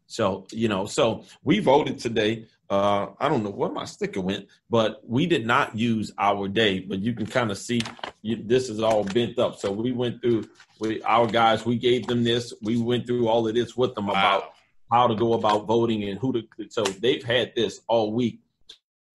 So, you know, so we voted today. Uh, I don't know where my sticker went, but we did not use our day. But you can kind of see you, this is all bent up. So we went through we, our guys. We gave them this. We went through all of this with them wow. about how to go about voting and who to. So they've had this all week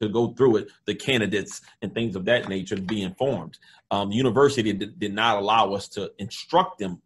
to go through it. The candidates and things of that nature to be informed. Um, university did, did not allow us to instruct them,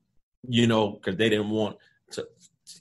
you know, because they didn't want to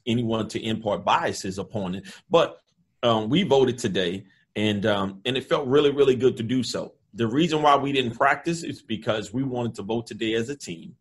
anyone to impart biases upon it. But um, we voted today, and um, and it felt really really good to do so. The reason why we didn't practice is because we wanted to vote today as a team,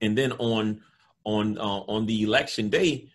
and then on on uh, on the election day,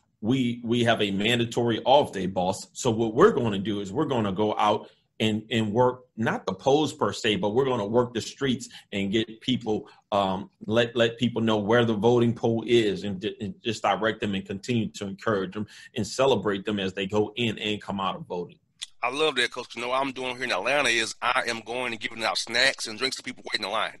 we we have a mandatory off day, boss. So what we're going to do is we're going to go out and and work not the polls per se, but we're going to work the streets and get people um, let let people know where the voting poll is and, and, just direct them and continue to encourage them and celebrate them as they go in and come out of voting. I love that because you know what I'm doing here in Atlanta is I am going and giving out snacks and drinks to people waiting in line.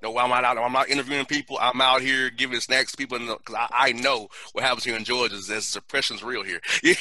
You know, I'm out, I'm out interviewing people. I'm out here giving snacks to people because I, I, know what happens here in Georgia is that suppression's real here. you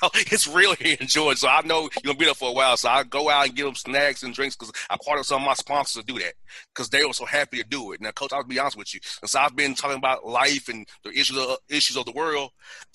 know, it's real here in Georgia, so I know you're gonna be there for a while. So I go out and give them snacks and drinks because I part of some of my sponsors to do that because they were so happy to do it. Now, coach, I'll be honest with you. Since I've been talking about life and the issues of, issues of the world,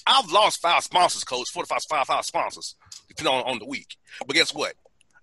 I've lost five sponsors, coach. Four to five, five, five sponsors, depending on, on the week. But guess what?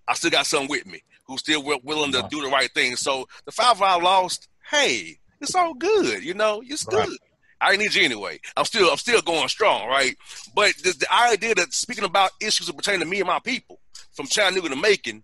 I still got some with me who's still willing to do the right thing. So the five I lost, hey, it's all good. You know, it's right. good. I need you anyway. I'm still I'm still going strong, right? But the, the idea that speaking about issues that pertain to me and my people from Chattanooga to Macon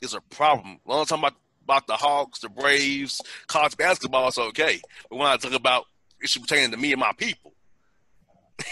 is a problem. I'm talking about about the Hawks, the Braves, college basketball, it's okay. But when I talk about issues pertaining to me and my people,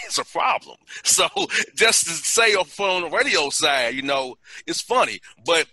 it's a problem. So just to say on the radio side, you know, it's funny, but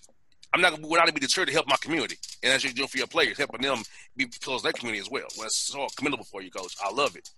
I'm not going to be deterred to help my community, and as you're doing for your players, helping them be close to their community as well. well that's so commendable for you, coach. I love it.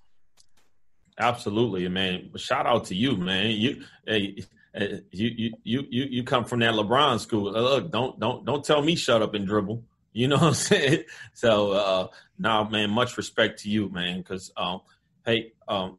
Absolutely, man. Shout out to you, man. You, hey, you, you, you, you, you come from that LeBron school. Look, don't, don't, don't tell me shut up and dribble. You know what I'm saying? So, uh, now, nah, man, much respect to you, man. Because, um, hey, um,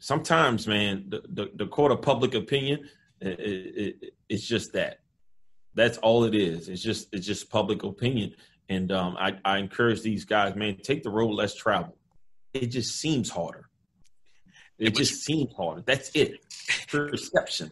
sometimes, man, the, the, the court of public opinion, it, it, it's just that. That's all it is. It's just it's just public opinion. And um, I, I encourage these guys, man, take the road less traveled. It just seems harder. It just seems harder. That's it. Perception.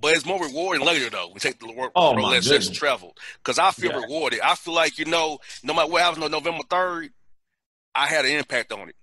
But it's more rewarding later, though. We take the work oh, road less, less traveled. Because I feel yeah. rewarded. I feel like, you know, no matter what happens on November 3rd, I had an impact on it.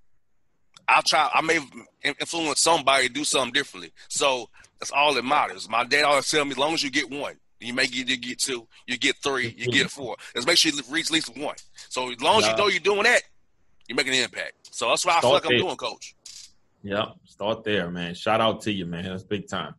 I'll try. I may influence somebody to do something differently. So that's all that matters. My dad always tell me, as long as you get one, you may get you get two, you get three, you get four. Let's make sure you reach at least one. So as long as you know you're doing that, you're making an impact. So that's what I feel like I'm doing, Coach. Yep, start there, man. Shout out to you, man. That's big time.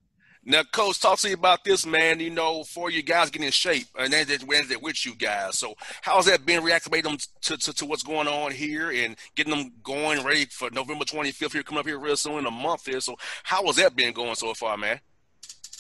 Now, coach, talk to me about this, man. You know, for you guys getting in shape, and then they're with you guys. So, how's that been reactivating them to, to, to, what's going on here and getting them going ready for November 25th here, coming up here real soon in a month here. So, how has that been going so far, man?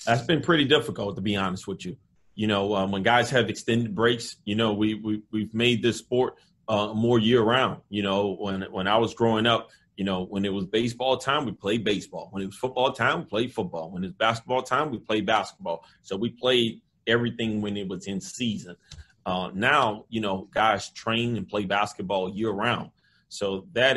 That's been pretty difficult, to be honest with you. You know, um, when guys have extended breaks, you know, we, we we've made this sport uh, more year round. You know, when when I was growing up, you know, when it was baseball time, we played baseball. When it was football time, we played football. When it's basketball time, we played basketball. So we played everything when it was in season. Uh, now, you know, guys train and play basketball year round. So that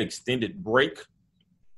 extended break,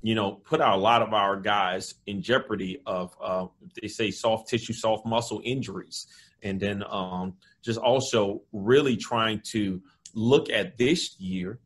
you know, put out a lot of our guys in jeopardy of, uh, they say, soft tissue, soft muscle injuries. And then um, just also really trying to look at this year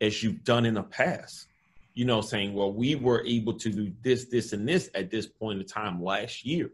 as you've done in the past you know, saying, well, we were able to do this, this, and this at this point in time last year,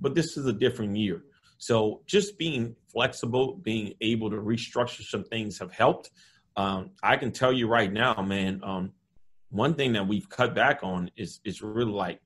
but this is a different year. So just being flexible, being able to restructure some things have helped. Um, I can tell you right now, man. Um, one thing that we've cut back on is is really like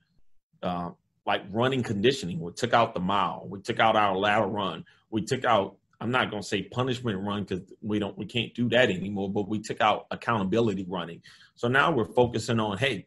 uh, like running conditioning. We took out the mile. We took out our lateral run. We took out I'm not going to say punishment run because we don't we can't do that anymore. But we took out accountability running. So now we're focusing on hey,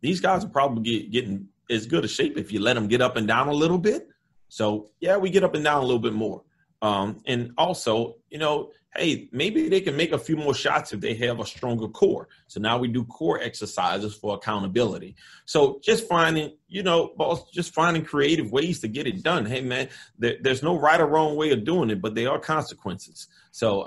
these guys are probably get, getting as good a shape if you let them get up and down a little bit. So yeah, we get up and down a little bit more. Um, and also, you know, hey, maybe they can make a few more shots if they have a stronger core. So now we do core exercises for accountability. So just finding, you know, boss, just finding creative ways to get it done. Hey, man, there, there's no right or wrong way of doing it, but there are consequences. So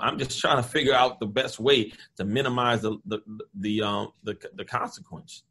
I'm just trying to figure out the best way to minimize the the the um the, the consequence.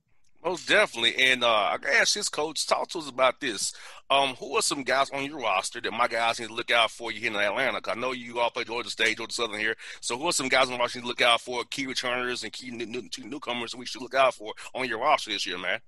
Most definitely. And uh, I got ask this coach, talk to us about this. Um, who are some guys on your roster that my guys need to look out for you here in Atlanta? I know you all play Georgia State, Georgia Southern here. So who are some guys on the roster to look out for, key returners and key new, new, newcomers we should look out for on your roster this year, man?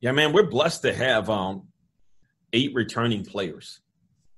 Yeah, man, we're blessed to have um, eight returning players.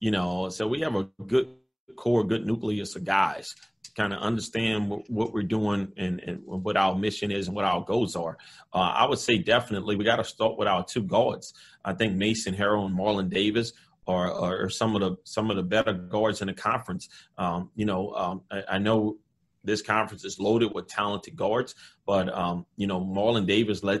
You know, so we have a good core, good nucleus of guys kind of understand what, what we're doing and, and, what our mission is and what our goals are. Uh, I would say definitely we got to start with our two guards. I think Mason Harrell and Marlin Davis are or some of the some of the better guards in the conference. Um, you know, um, I, I, know this conference is loaded with talented guards, but um, you know, Marlin Davis led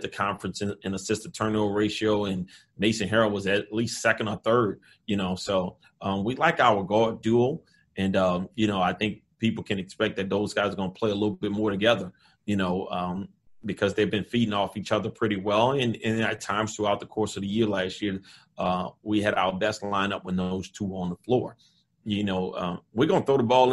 the conference in, in assisted turnover ratio, and Mason Harrell was at least second or third. You know, so um, we like our guard duo, and um, you know, I think people can expect that those guys are going to play a little bit more together. You know, um, because they've been feeding off each other pretty well. And, and at times throughout the course of the year last year, uh, we had our best lineup when those two on the floor. You know, uh, we're going to throw the ball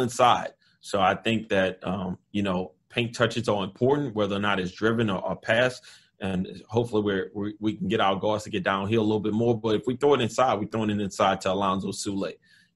inside. So I think that, um, you know, paint touches are important, whether or not it's driven or, or passed. And hopefully we're, we we can get our guards to get downhill a little bit more. But if we throw it inside, we're throwing it inside to Alonzo Sule.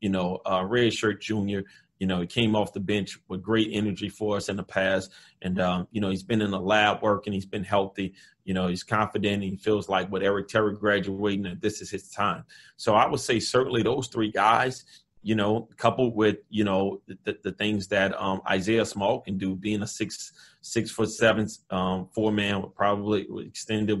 You know, uh, Red Shirt Jr., you know, he came off the bench with great energy for us in the past. And, um, you know, he's been in the lab working. He's been healthy. You know, he's confident. He feels like with Eric Terry graduating that this is his time. So I would say certainly those three guys, you know, coupled with, you know, the, the things that um, Isaiah Small can do, being a six six foot seven um, four man with probably extended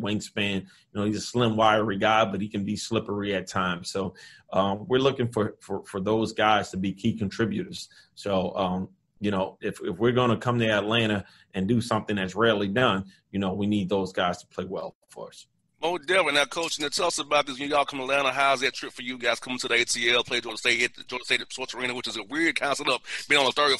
wingspan. You know, he's a slim, wiry guy, but he can be slippery at times. So um, we're looking for, for for those guys to be key contributors. So um, you know, if if we're going to come to Atlanta and do something that's rarely done, you know, we need those guys to play well for us. Mo Devin, now coach, now tell us about this. When y'all come to Atlanta, how's that trip for you guys coming to the ATL, play Georgia State, hit the Georgia State Sports Arena, which is a weird concept up being on the third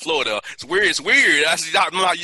floor there. It's weird. It's weird. I not, not,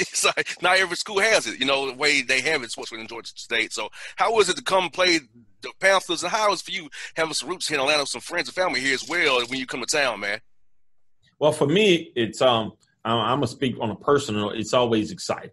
not every school has it. You know the way they have it, Sports Arena in Georgia State. So how was it to come play the Panthers, and how was for you having some roots here in Atlanta, some friends and family here as well when you come to town, man? Well, for me, it's um, I'm gonna speak on a personal. It's always exciting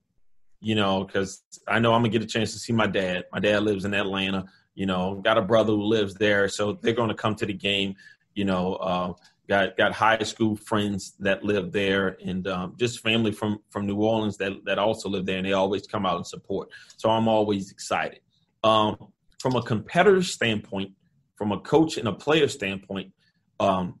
you know, because I know I'm gonna get a chance to see my dad. My dad lives in Atlanta you know, got a brother who lives there, so they're to come to the game. You know, uh, got got high school friends that live there, and um, just family from from New Orleans that that also live there, and they always come out and support. So I'm always excited. Um, from a competitor standpoint, from a coach and a player standpoint, um,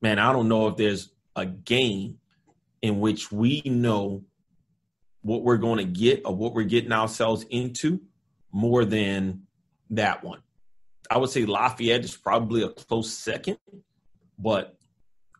man, I don't know if there's a game in which we know what we're going to get or what we're getting ourselves into more than that one. I would say Lafayette is probably a close second, but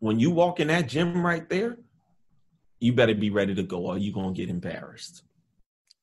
when you walk in that gym right there, you better be ready to go or you're gonna get embarrassed.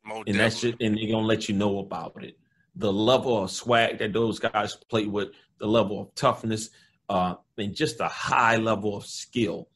More and that's just and they're gonna let you know about it. The level of swag that those guys play with, the level of toughness, uh, and just a high level of skill.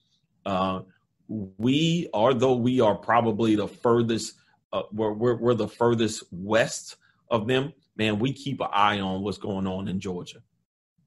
Uh, we, although we are probably the furthest, uh, we're, we're, we're the furthest west of them man, we keep an eye on what's going on in Georgia.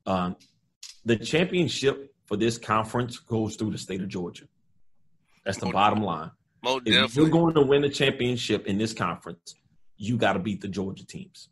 Um, the championship for this conference goes through the state of Georgia. That's the bottom line. if you're going to win the championship in this conference, you got to beat the Georgia teams.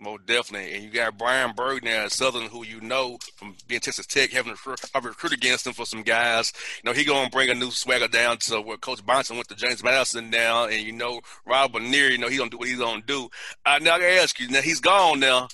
Most definitely. And you got Brian Burg now at Southern, who you know from being Texas Tech, having a recruit against him for some guys. You know, he going to bring a new swagger down to where Coach Bonson went to James Madison now. And, you know, Rob Lanier, you know, he's going to do what he's going to do. Uh, now, I got to ask you, now he's gone now.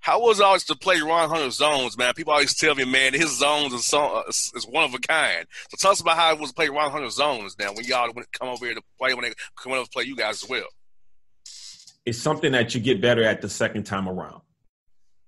How was it always to play Ron Hunter's zones, man? People always tell me, man, his zones is, so, uh, is one of a kind. So tell us about how it was to play Ron Hunter's zones now when y'all come over here to play, when they come over to play you guys as well it's something that you get better at the second time around,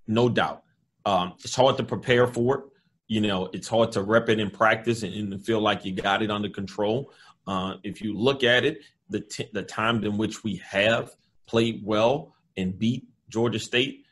no doubt. Um, it's hard to prepare for it. You know, it's hard to rep it in practice and, and feel like you got it under control. Uh, if you look at it, the t- the times in which we have played well and beat Georgia State,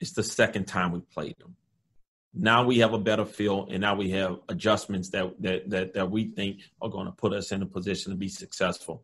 it's the second time we played them. Now we have a better feel, and now we have adjustments that that that, that we think are going to put us in a position to be successful.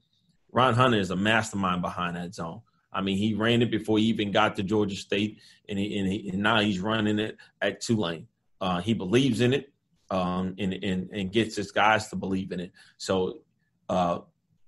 Ron Hunter is a mastermind behind that zone. I mean, he ran it before he even got to Georgia State, and, he, and, he, and now he's running it at Tulane. Uh, he believes in it, um, and, and and gets his guys to believe in it. So, uh,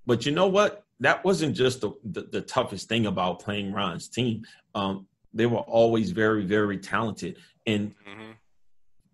but you know what? That wasn't just the, the, the toughest thing about playing Ron's team. Um, they were always very, very talented, and mm-hmm.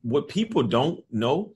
what people don't know,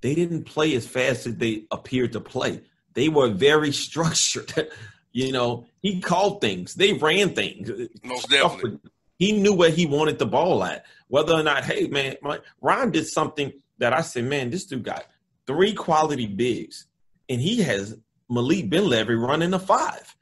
they didn't play as fast as they appeared to play. They were very structured. You know, he called things. They ran things. Most definitely. He knew where he wanted the ball at. Whether or not, hey man, my, Ron did something that I said, man, this dude got three quality bigs, and he has Malik Benlevi running a five.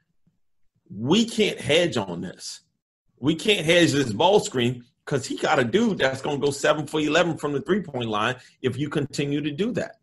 We can't hedge on this. We can't hedge this ball screen because he got a dude that's going to go seven for 11 from the three point line if you continue to do that,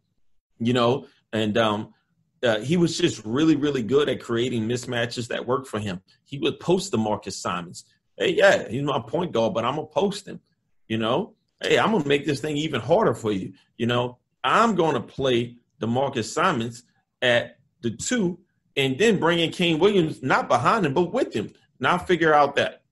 you know? And um, uh, he was just really, really good at creating mismatches that worked for him. He would post D'Marcus Simonds. Hey, yeah, he's my point guard, but I'm to post him, you know? Hey, I'm to make this thing even harder for you. You know, I'm to play D'Marcus Simonds at the two and then bring in Kane Williams, not behind him, but with him. Now figure out that.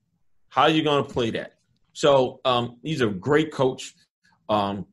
How you to play that? So um, he's a great coach. Um,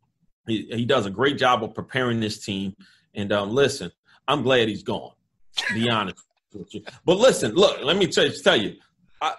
he, he, does a great job of preparing this team. And um, listen, I'm glad he's gone. To be honest with you. But listen, look, let me tell you, tell you I,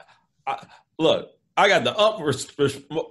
I, look, I got the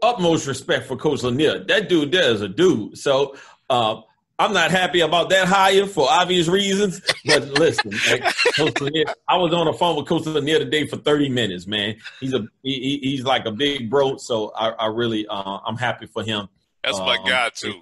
utmost respect for Coach Lanier. That dude there is a dude. So uh, I'm not happy about that hire for obvious reasons. But listen, Coach Lanier, I was on the phone with Coach Lanier today for 30 minutes. Man, he's a he, he's like a big bro. So I, I really uh, I'm happy for him. That's my um, guy too.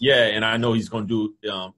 Yeah, and I know he's going to do um,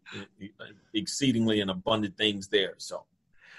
exceedingly and abundant things there. So.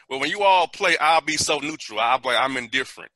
Well, when you all play, I'll be so neutral. I'll be, I'm indifferent.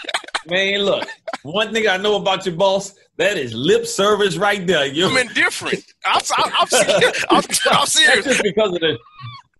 Man, look, one thing I know about your boss, that is lip service right there. You I'm indifferent. I'm, I'm, I'm, serious. I'm, I'm serious. That's just because of the.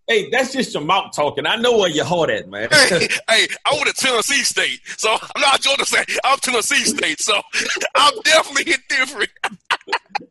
Hey, that's just your mouth talking. I know where your heart at, man. hey, hey, I went to Tennessee State, so I'm not Georgia State. I'm Tennessee State, so I'm definitely indifferent.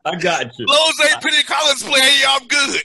I got you. Jose Penny Collins play, I'm good.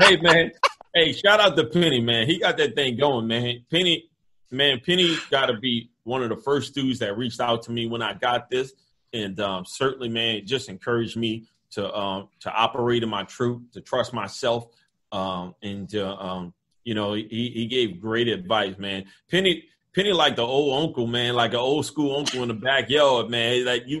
hey, man. Hey, shout out to Penny, man. He got that thing going, man. Penny, man, Penny got to be one of the first dudes that reached out to me when I got this, and um, certainly, man, just encouraged me to um, to operate in my truth, to trust myself, um, and to, um, you know, he, he gave great advice, man. Penny. Penny like the old uncle, man, like an old school uncle in the backyard, man. Like you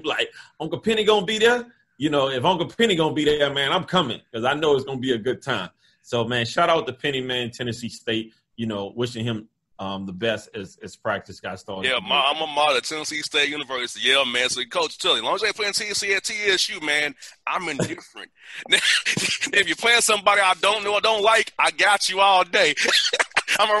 like Uncle Penny gonna be there. You know, if Uncle Penny gonna be there, man, I'm coming because I know it's gonna be a good time. So, man, shout out to Penny, man, Tennessee State. You know, wishing him um, the best as, as practice got started. Yeah, my, I'm a model at Tennessee State University. Yeah, man. So, Coach, tell you, as long as they playing TNC at TSU, man, I'm indifferent. if you're playing somebody I don't know or don't like, I got you all day. I'm a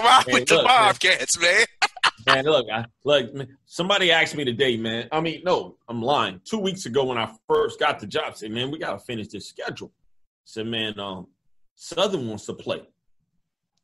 rock with the Bobcats, man. man, look, I, look. Man, somebody asked me today, man. I mean, no, I'm lying. Two weeks ago, when I first got the job, I said, man, we got to finish this schedule. I said, man, um, Southern wants to play.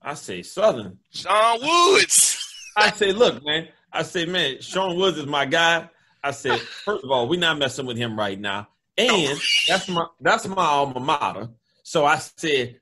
I say Southern. Sean Woods. I say, look, man. I say, man, Sean Woods is my guy. I said, first of all, we're not messing with him right now. And that's my that's my alma mater. So I said,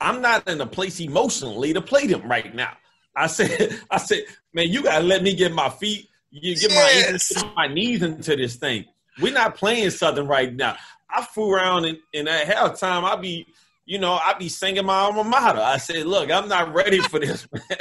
I'm not in a place emotionally to play them right now. I said, I said, man, you gotta let me get my feet, you get yes. my, my knees into this thing. We're not playing Southern right now. I fool around and, and at halftime, I'll be you know, I be singing my alma mater. I say, look, I'm not ready for this, man.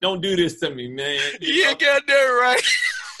Don't do this to me, man. You, you got that right.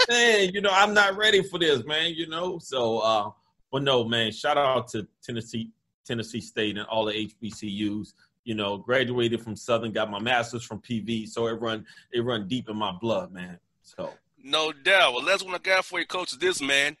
man, you know, I'm not ready for this, man, you know. So uh but no, man, shout out to Tennessee, Tennessee State and all the HBCUs. You know, graduated from Southern, got my master's from PV, so it run it run deep in my blood, man. So no doubt. Well, that's what I got for you, coach. This man,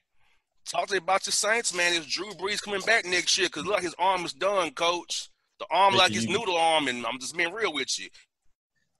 talk to me about your Saints, man. Is Drew Brees coming back next year? Because look, his arm is done, coach. The arm like his noodle arm, and I'm just being real with you.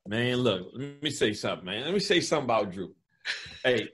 Man, look, let me say something, man. Let me say something about Drew. hey,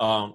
um,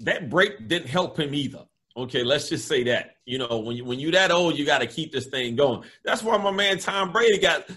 that break didn't help him either. Okay, let's just say that. You know, when you when you that old, you got to keep this thing going. That's why my man Tom Brady got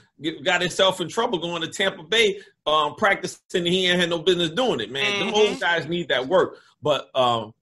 got himself in trouble going to Tampa Bay, um, practicing. He ain't had no business doing it, man. Mm-hmm. The old guys need that work. But um,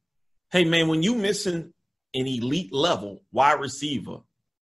hey, man, when you missing an elite level wide receiver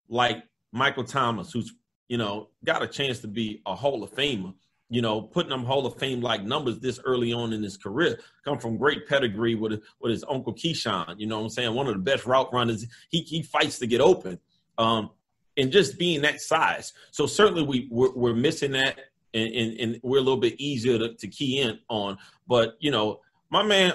like Michael Thomas, who's you know got a chance to be a Hall of Famer. You know, putting them Hall of Fame like numbers this early on in his career, come from great pedigree with with his uncle Keyshawn. You know, what I'm saying one of the best route runners. He he fights to get open, um, and just being that size. So certainly we we're, we're missing that, and, and, and we're a little bit easier to, to key in on. But you know, my man,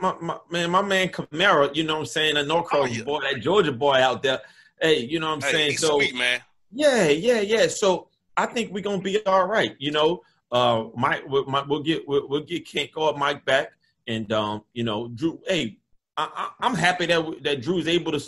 my, my man, my man Kamara, you know what I'm saying, a North Carolina oh, yeah. boy, that Georgia boy out there. Hey, you know what I'm hey, saying? so sweet, man. Yeah, yeah, yeah. So I think we're gonna be all right. You know, uh, Mike, we'll, we'll get we'll, we'll get Kent Mike back, and um, you know, Drew. Hey, I, am happy that that Drew's able to,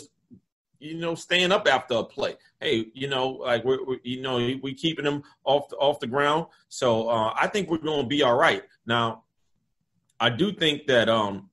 you know, stand up after a play. Hey, you know, like we're, we're you know we keeping him off the, off the ground. So uh, I think we're gonna be all right. Now, I do think that um,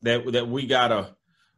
that that we gotta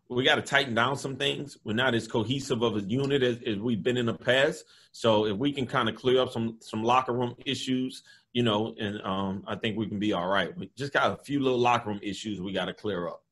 we gotta tighten down some things. We're not as cohesive of a unit as, as we've been in the past. So if we can kind of clear up some some locker room issues, you know, and um, I think we can be all right. We just got a few little locker room issues we got to clear up.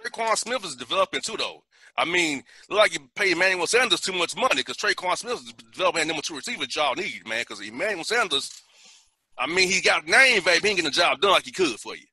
Tre'Quan Smith is developing too, though. I mean, look like you pay Emmanuel Sanders too much money because Tre'Quan Smith is developing number two receiver y'all need, man. Because Emmanuel Sanders, I mean, he got name value, he ain't getting the job done like he could for you.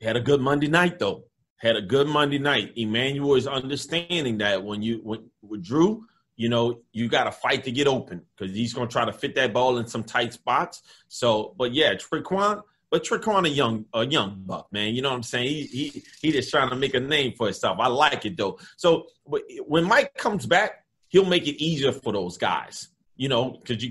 Had a good Monday night though. Had a good Monday night. Emmanuel is understanding that when you when with Drew, you know, you got to fight to get open because he's going to try to fit that ball in some tight spots. So, but yeah, Tre'Quan, but Tre'Quan a young a young buck, man. You know what I'm saying? He he he just trying to make a name for himself. I like it though. So when Mike comes back, he'll make it easier for those guys. You know, because you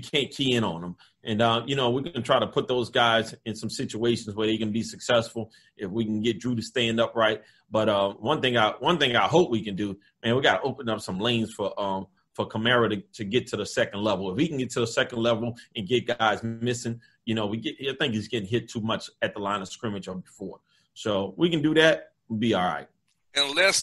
can't key in on them. And uh, you know, we're gonna try to put those guys in some situations where they can be successful if we can get Drew to stand upright. But uh, one thing I one thing I hope we can do, man, we got to open up some lanes for um for Kamara to, to get to the second level. If he can get to the second level and get guys missing, you know, we get I think he's getting hit too much at the line of scrimmage or before. So we can do that, we'll be all right. Unless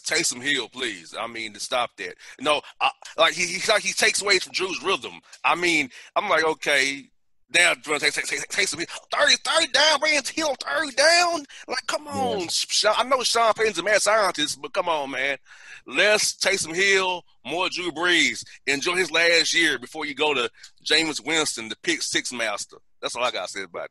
Taysom Hill, please. I mean, to stop that. No, I, like he, he like he takes away from Drew's rhythm. I mean, I'm like, okay, now take, take, take, take some 30, 30 down, Rand Hill, 30 down. Like, come on. Yeah. I know Sean Payton's a mad scientist, but come on, man. Let's take some Hill, more Drew Brees. Enjoy his last year before you go to Jameis Winston, the pick six master. That's all I got to say about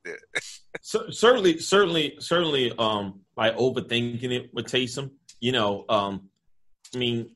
that. so, certainly, certainly, certainly, um, by overthinking it with Taysom, you know, um, I mean,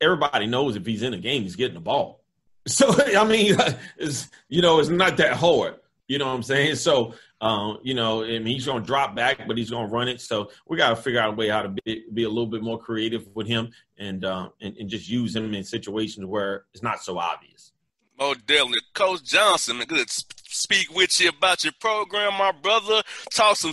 everybody knows if he's in a game, he's getting the ball. So I mean, it's you know, it's not that hard. You know what I'm saying? So, um, you know, I mean, he's to drop back, but he's to run it. So we got to figure out a way how to be, be a little bit more creative with him and, uh, and and just use him in situations where it's not so obvious. Mo definitely. Coach Johnson, good speak with you about your program, my brother. Talk some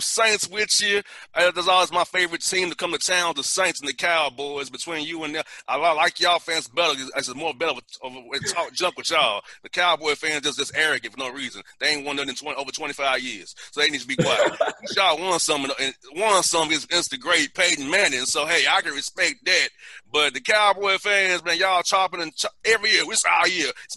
Saints with you. Uh, that's always my favorite team to come to town, the Saints and the Cowboys. Between you and them, I like y'all fans better. It's more better with, with talk junk with y'all. The Cowboy fans just just arrogant for no reason. They ain't won nothing in 20, over 25 years, so they need to be quiet. y'all won some, and won some against the great Peyton Manning. So hey, I can respect that. But the Cowboy fans, man, y'all chopping and every year. It's our year. It's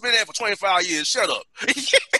been there for 25 years. Shut up.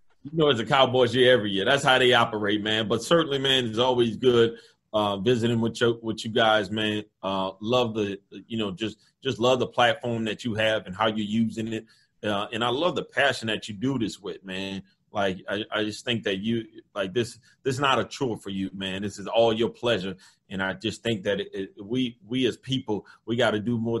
you know, it's a Cowboys year every year. That's how they operate, man. But certainly, man, it's always good uh, visiting with you, with you guys, man. Uh, love the, you know, just just love the platform that you have and how you're using it. Uh, and I love the passion that you do this with, man. Like I, I just think that you like this. This is not a chore for you, man. This is all your pleasure, and I just think that it, it, we we as people we got to do more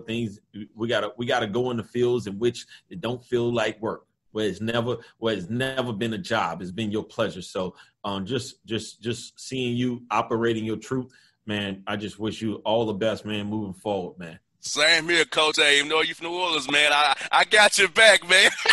things. We got to we got to go in the fields in which it don't feel like work where it's never where it's never been a job. It's been your pleasure. So um, just just just seeing you operating your truth, man. I just wish you all the best, man, moving forward, man. Same here, Coach. Hey, even though you from New Orleans, man, I I got your back, man.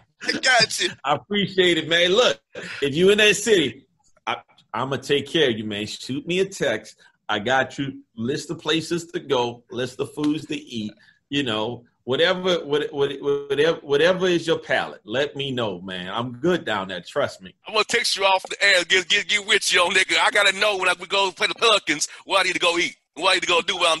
I got you. I appreciate it, man. Look, if you in that city, I, I'm gonna take care of you, man. Shoot me a text. I got you. List the places to go. List the foods to eat. You know, whatever, whatever, whatever is your palate, let me know, man. I'm good down there. Trust me. I'm gonna text you off the air, get get get with you on nigga. I gotta know when I we go play the Pelicans, What I need to go eat, what I need to go do while I'm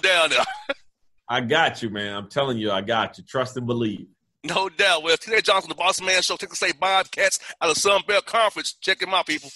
down there. I got you, man. I'm telling you, I got you. Trust and believe. No doubt. Well, TJ Johnson, the Bossman Show, a say Bobcats out of Sun Belt Conference. Check him out, people.